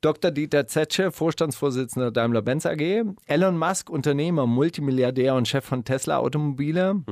Dr. Dieter Zetsche, Vorstandsvorsitzender Daimler-Benz AG. Elon Musk, Unternehmer, Multimilliardär und Chef von Tesla Automobile.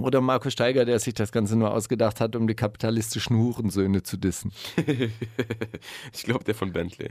Oder Marco Steiger, der sich das Ganze nur ausgedacht hat, um die kapitalistischen Hurensöhne zu dissen. Ich glaube, der von Bentley.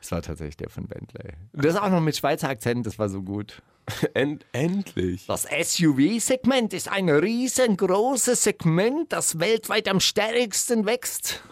Das war tatsächlich der von Bentley. Das auch noch mit Schweizer Akzent, das war so gut. End endlich. Das SUV-Segment ist ein riesengroßes Segment, das weltweit am stärksten wächst.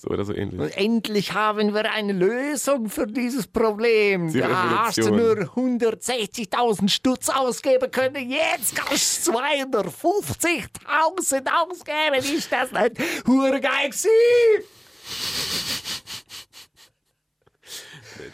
So oder so ähnlich. Und endlich haben wir eine Lösung für dieses Problem. Die Da hast du nur Revolution. 160.000 Stutz ausgeben können. Jetzt kannst du 250.000 ausgeben. Ist das nicht Hurgeil? Nicht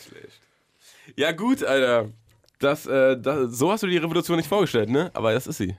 schlecht. Ja, gut, Alter. Das, äh, das, so hast du die Revolution nicht vorgestellt, ne? Aber das ist sie.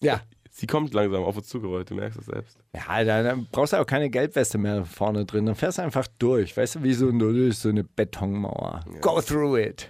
Ja. Sie kommt langsam auf uns zugerollt, du merkst es selbst. Ja, da, da brauchst du auch keine Gelbweste mehr vorne drin. Dann fährst du einfach durch. Weißt du, wie so, eine- so eine Betonmauer. Go through it.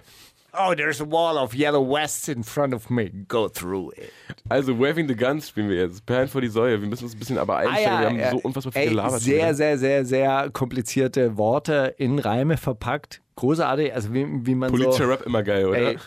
Oh, there's a wall of yellow vests in front of me. Go through it. Also, Waving the Guns spielen wir jetzt. Perlen vor die Säue. Wir müssen uns ein bisschen aber einstellen. wir haben ja. so unfassbar viel Ey, gelabert. Sehr, schon sehr, sehr, sehr komplizierte Worte in Reime verpackt. Großartig, also wie, wie man Politischer so... Rap immer geil, oder? Ey,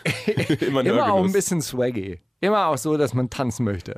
immer immer auch ein bisschen swaggy. Immer auch so, dass man tanzen möchte.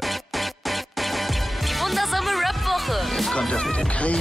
Krieg,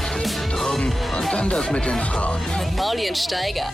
Drogen und dann das mit den Frauen. mit Mauli und Steiger.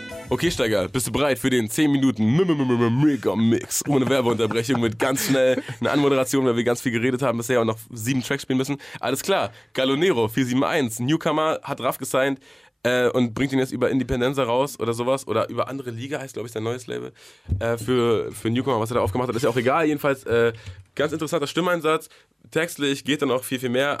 Okay, Steiger, bist du bereit für den 10 Minuten Mega Mix ohne Werbeunterbrechung mit ganz schnell einer Anmoderation, weil wir ganz viel geredet haben bisher und noch sieben Tracks spielen müssen? Alles klar, Galonero 471, Newcomer, hat Raff gesigned äh, und bringt ihn jetzt über Independenza raus oder sowas oder über andere Liga heißt, glaube ich, sein neues Label äh, für, für Newcomer, was er da aufgemacht hat, ist ja auch egal. Jedenfalls äh, ganz interessanter Stimmeinsatz, textlich geht dann auch viel, viel mehr,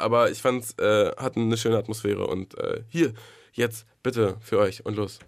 aber ich fand es äh, hat eine schöne Atmosphäre und äh, hier, jetzt bitte für euch und los.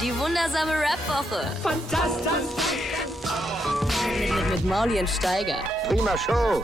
Die wundersame Rap-Woche. Fantastisch. Mit, mit Mauli und Steiger. Prima Show.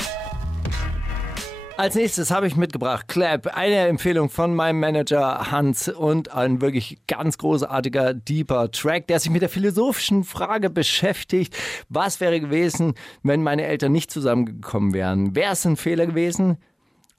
Als nächstes habe ich mitgebracht Clap, eine Empfehlung von meinem Manager Hans und ein wirklich ganz großartiger, deeper Track, der sich mit der philosophischen Frage beschäftigt, was wäre gewesen, wenn meine Eltern nicht zusammengekommen wären? Wäre es ein Fehler gewesen?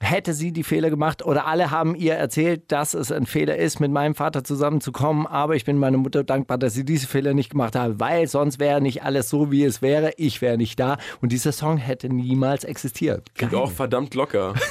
Hätte sie die Fehler gemacht oder alle haben ihr erzählt, dass es ein Fehler ist, mit meinem Vater zusammenzukommen. Aber ich bin meiner Mutter dankbar, dass sie diese Fehler nicht gemacht hat, weil sonst wäre nicht alles so, wie es wäre. Ich wäre nicht da und dieser Song hätte niemals existiert. Klingt auch verdammt locker.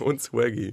Und swaggy.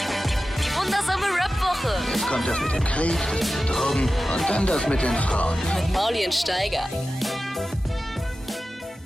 Die wundersame Rap-Woche Kommt das mit dem Krieg, Drogen und dann das mit den Frauen. mit Mauli und Steiger.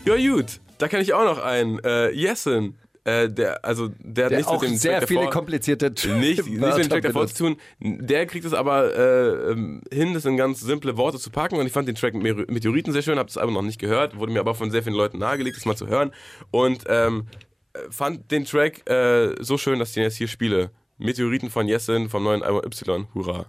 Ja, gut. Da kann ich auch noch einen. Äh, Jessen. Äh, der, also, der hat Der nichts auch mit dem sehr Track viele davor, komplizierte nicht, nicht mit dem Track davor zu tun. Der kriegt es aber äh, ähm, hin, das in ganz simple Worte zu packen. Und ich fand den Track mit Meteoriten sehr schön, habe das aber noch nicht gehört, wurde mir aber von sehr vielen Leuten nahegelegt, das mal zu hören. Und ähm, äh, fand den Track äh, so schön, dass ich den jetzt hier spiele. Meteoriten von Jessen vom neuen Album Y. Hurra.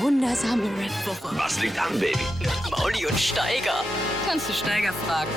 Wundersame Rap-Woche Was liegt an, Baby? Mauli und Steiger. Kannst du Steiger fragen?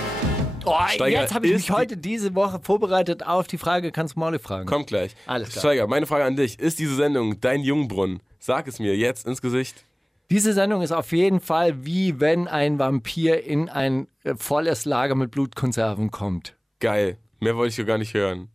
Oh, Steiger, jetzt habe ich mich heute diese Woche vorbereitet auf die Frage, kannst du Mauli fragen? Kommt gleich. Alles klar. Steiger, meine Frage an dich. Ist diese Sendung dein Jungbrunnen? Sag es mir jetzt ins Gesicht. Diese Sendung ist auf jeden Fall wie wenn ein Vampir in ein äh, volles Lager mit Blutkonserven kommt. Geil. Mehr wollte ich hier gar nicht hören.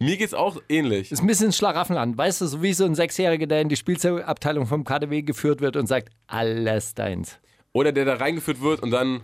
Mir geht's auch ähnlich. Ist ein bisschen Schlaraffenland, weißt du, so wie so ein Sechsjähriger, der in die Spielzeugabteilung vom KDW geführt wird und sagt, alles deins. Oder der da reingeführt wird und dann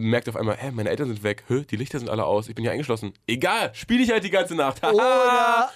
merkt auf einmal, hä, meine Eltern sind weg, hä, die Lichter sind alle aus, ich bin hier eingeschlossen. Egal, spiel ich halt die ganze Nacht. Oder-.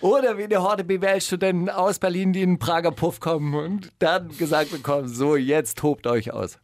Oder wie eine Horde BWL-Studenten aus Berlin, die in den Prager Puff kommen und dann gesagt bekommen, so, jetzt tobt euch aus.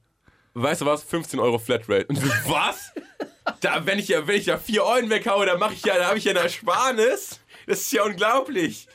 Weißt du was? 15 Euro Flatrate. Und so, was? Da, wenn ich ja, wenn ich ja 4 Euro weghaue, dann mache ich ja, da habe ich ja eine Ersparnis. Das ist ja unglaublich.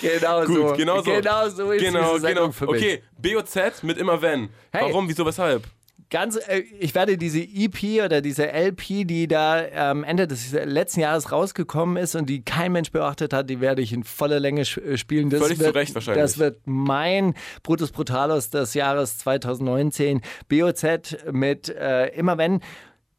Genau Gut, so. genau so. Genau so ist genau, diese Sendung genau. für mich. Okay, BOZ mit immer wenn. Hey. Warum, wieso, weshalb? Ganz, äh, ich werde diese EP oder diese LP, die da am Ende des letzten Jahres rausgekommen ist und die kein Mensch beachtet hat, die werde ich in voller Länge äh, spielen. Das Völlig zu wird, Recht wahrscheinlich. Das wird mein Brutus Brutalos des Jahres 2019. BOZ mit äh, immer wenn,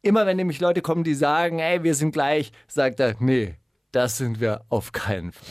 immer wenn nämlich Leute kommen, die sagen, ey, wir sind gleich, sagt er, nee, das sind wir auf keinen Fall.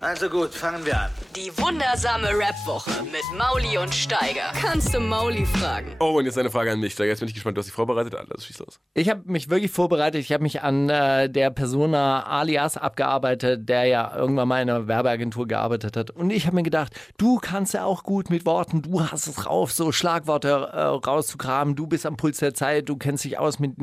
Also gut, fangen wir an. Die wundersame Rap-Woche mit Mauli und Steiger. Kannst du Mauli fragen? Oh, und jetzt eine Frage an mich. Steiger. Jetzt bin ich gespannt. Du hast dich vorbereitet. Alles, schieß los. Ich habe mich wirklich vorbereitet. Ich habe mich an äh, der Persona alias abgearbeitet, der ja irgendwann mal in einer Werbeagentur gearbeitet hat. Und ich habe mir gedacht, du kannst ja auch gut mit Worten, du hast es drauf, so Schlagworte äh, rauszugraben. Du bist am Puls der Zeit, du kennst dich aus mit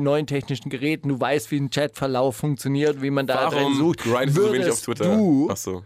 neuen technischen Geräten, du weißt, wie ein Chatverlauf funktioniert, wie man da drin Warum sucht. grindest du so wenig auf Würdest Twitter? Du, Ach so.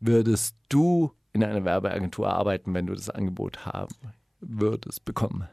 Würdest du in einer Werbeagentur arbeiten, wenn du das Angebot haben würdest bekommen?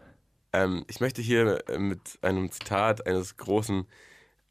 Ähm, ich möchte hier äh, mit einem Zitat eines großen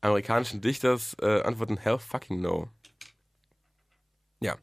amerikanischen Dichters äh, antworten: Hell fucking no. Ja.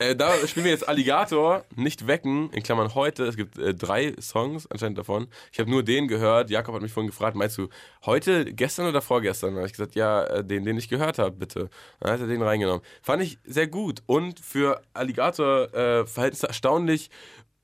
Äh, da spielen wir jetzt Alligator, nicht wecken, in Klammern heute. Es gibt äh, drei Songs anscheinend davon. Ich habe nur den gehört. Jakob hat mich vorhin gefragt, meinst du heute, gestern oder vorgestern? Da habe ich gesagt, ja, äh, den, den ich gehört habe, bitte. Dann hat er den reingenommen. Fand ich sehr gut und für Alligator äh, Verhältnisse erstaunlich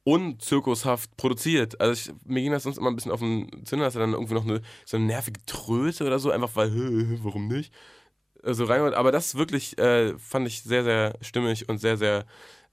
unzirkushaft produziert. Also ich, mir ging das sonst immer ein bisschen auf den Zünder, dass er dann irgendwie noch eine, so eine nervige Tröte oder so, einfach weil, warum nicht? So rein, aber das wirklich, äh, fand ich sehr, sehr stimmig und sehr, sehr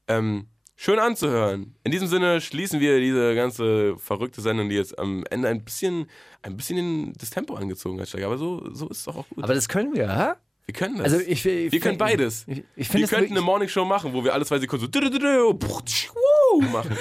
ähm, schön anzuhören. In diesem Sinne schließen wir diese ganze verrückte Sendung, die jetzt am Ende ein bisschen, ein bisschen das Tempo angezogen hat. Aber so, so ist es doch auch gut. Aber das können wir, hä? Wir können das. Also ich, ich wir können beides. Ich, ich wir könnten eine wirklich- Morningshow machen, wo wir alle zwei Sekunden so machen.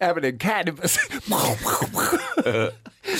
Evelyn Cannabis.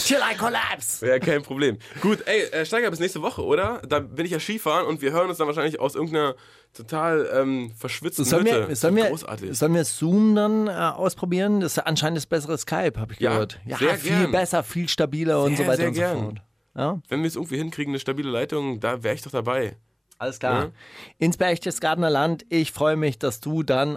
Till I collapse. Ja, kein Problem. Gut, ey, Steiger, bis nächste Woche, oder? Da bin ich ja Skifahren und wir hören uns dann wahrscheinlich aus irgendeiner total ähm, verschwitzten Sollen Hütte. wir, sollen, wir, sollen wir Zoom dann äh, ausprobieren? Das ist anscheinend das bessere Skype, habe ich Ja, gehört. Ja, sehr viel gern. besser, viel stabiler und Sehr, so weiter sehr und so gern. fort. Ja, Wenn wir es irgendwie hinkriegen, eine stabile Leitung, da wäre ich doch dabei. alles klar. Ja. Ins Berchtesgadener Land. Ich freue mich, dass du dann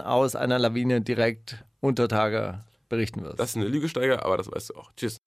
aus einer Lawine direkt unter Tage berichten wirst. Das ist eine Lüge, Steiger, aber das weißt du auch. Tschüss.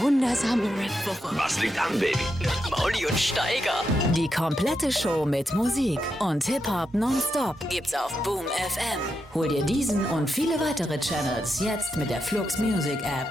Wundersame Rap-Woche Was liegt an, Baby? mit Mauli und Steiger. Die komplette Show mit Musik und Hip-Hop nonstop gibt's auf Boom FM. Hol dir diesen und viele weitere Channels jetzt mit der Flux Music App.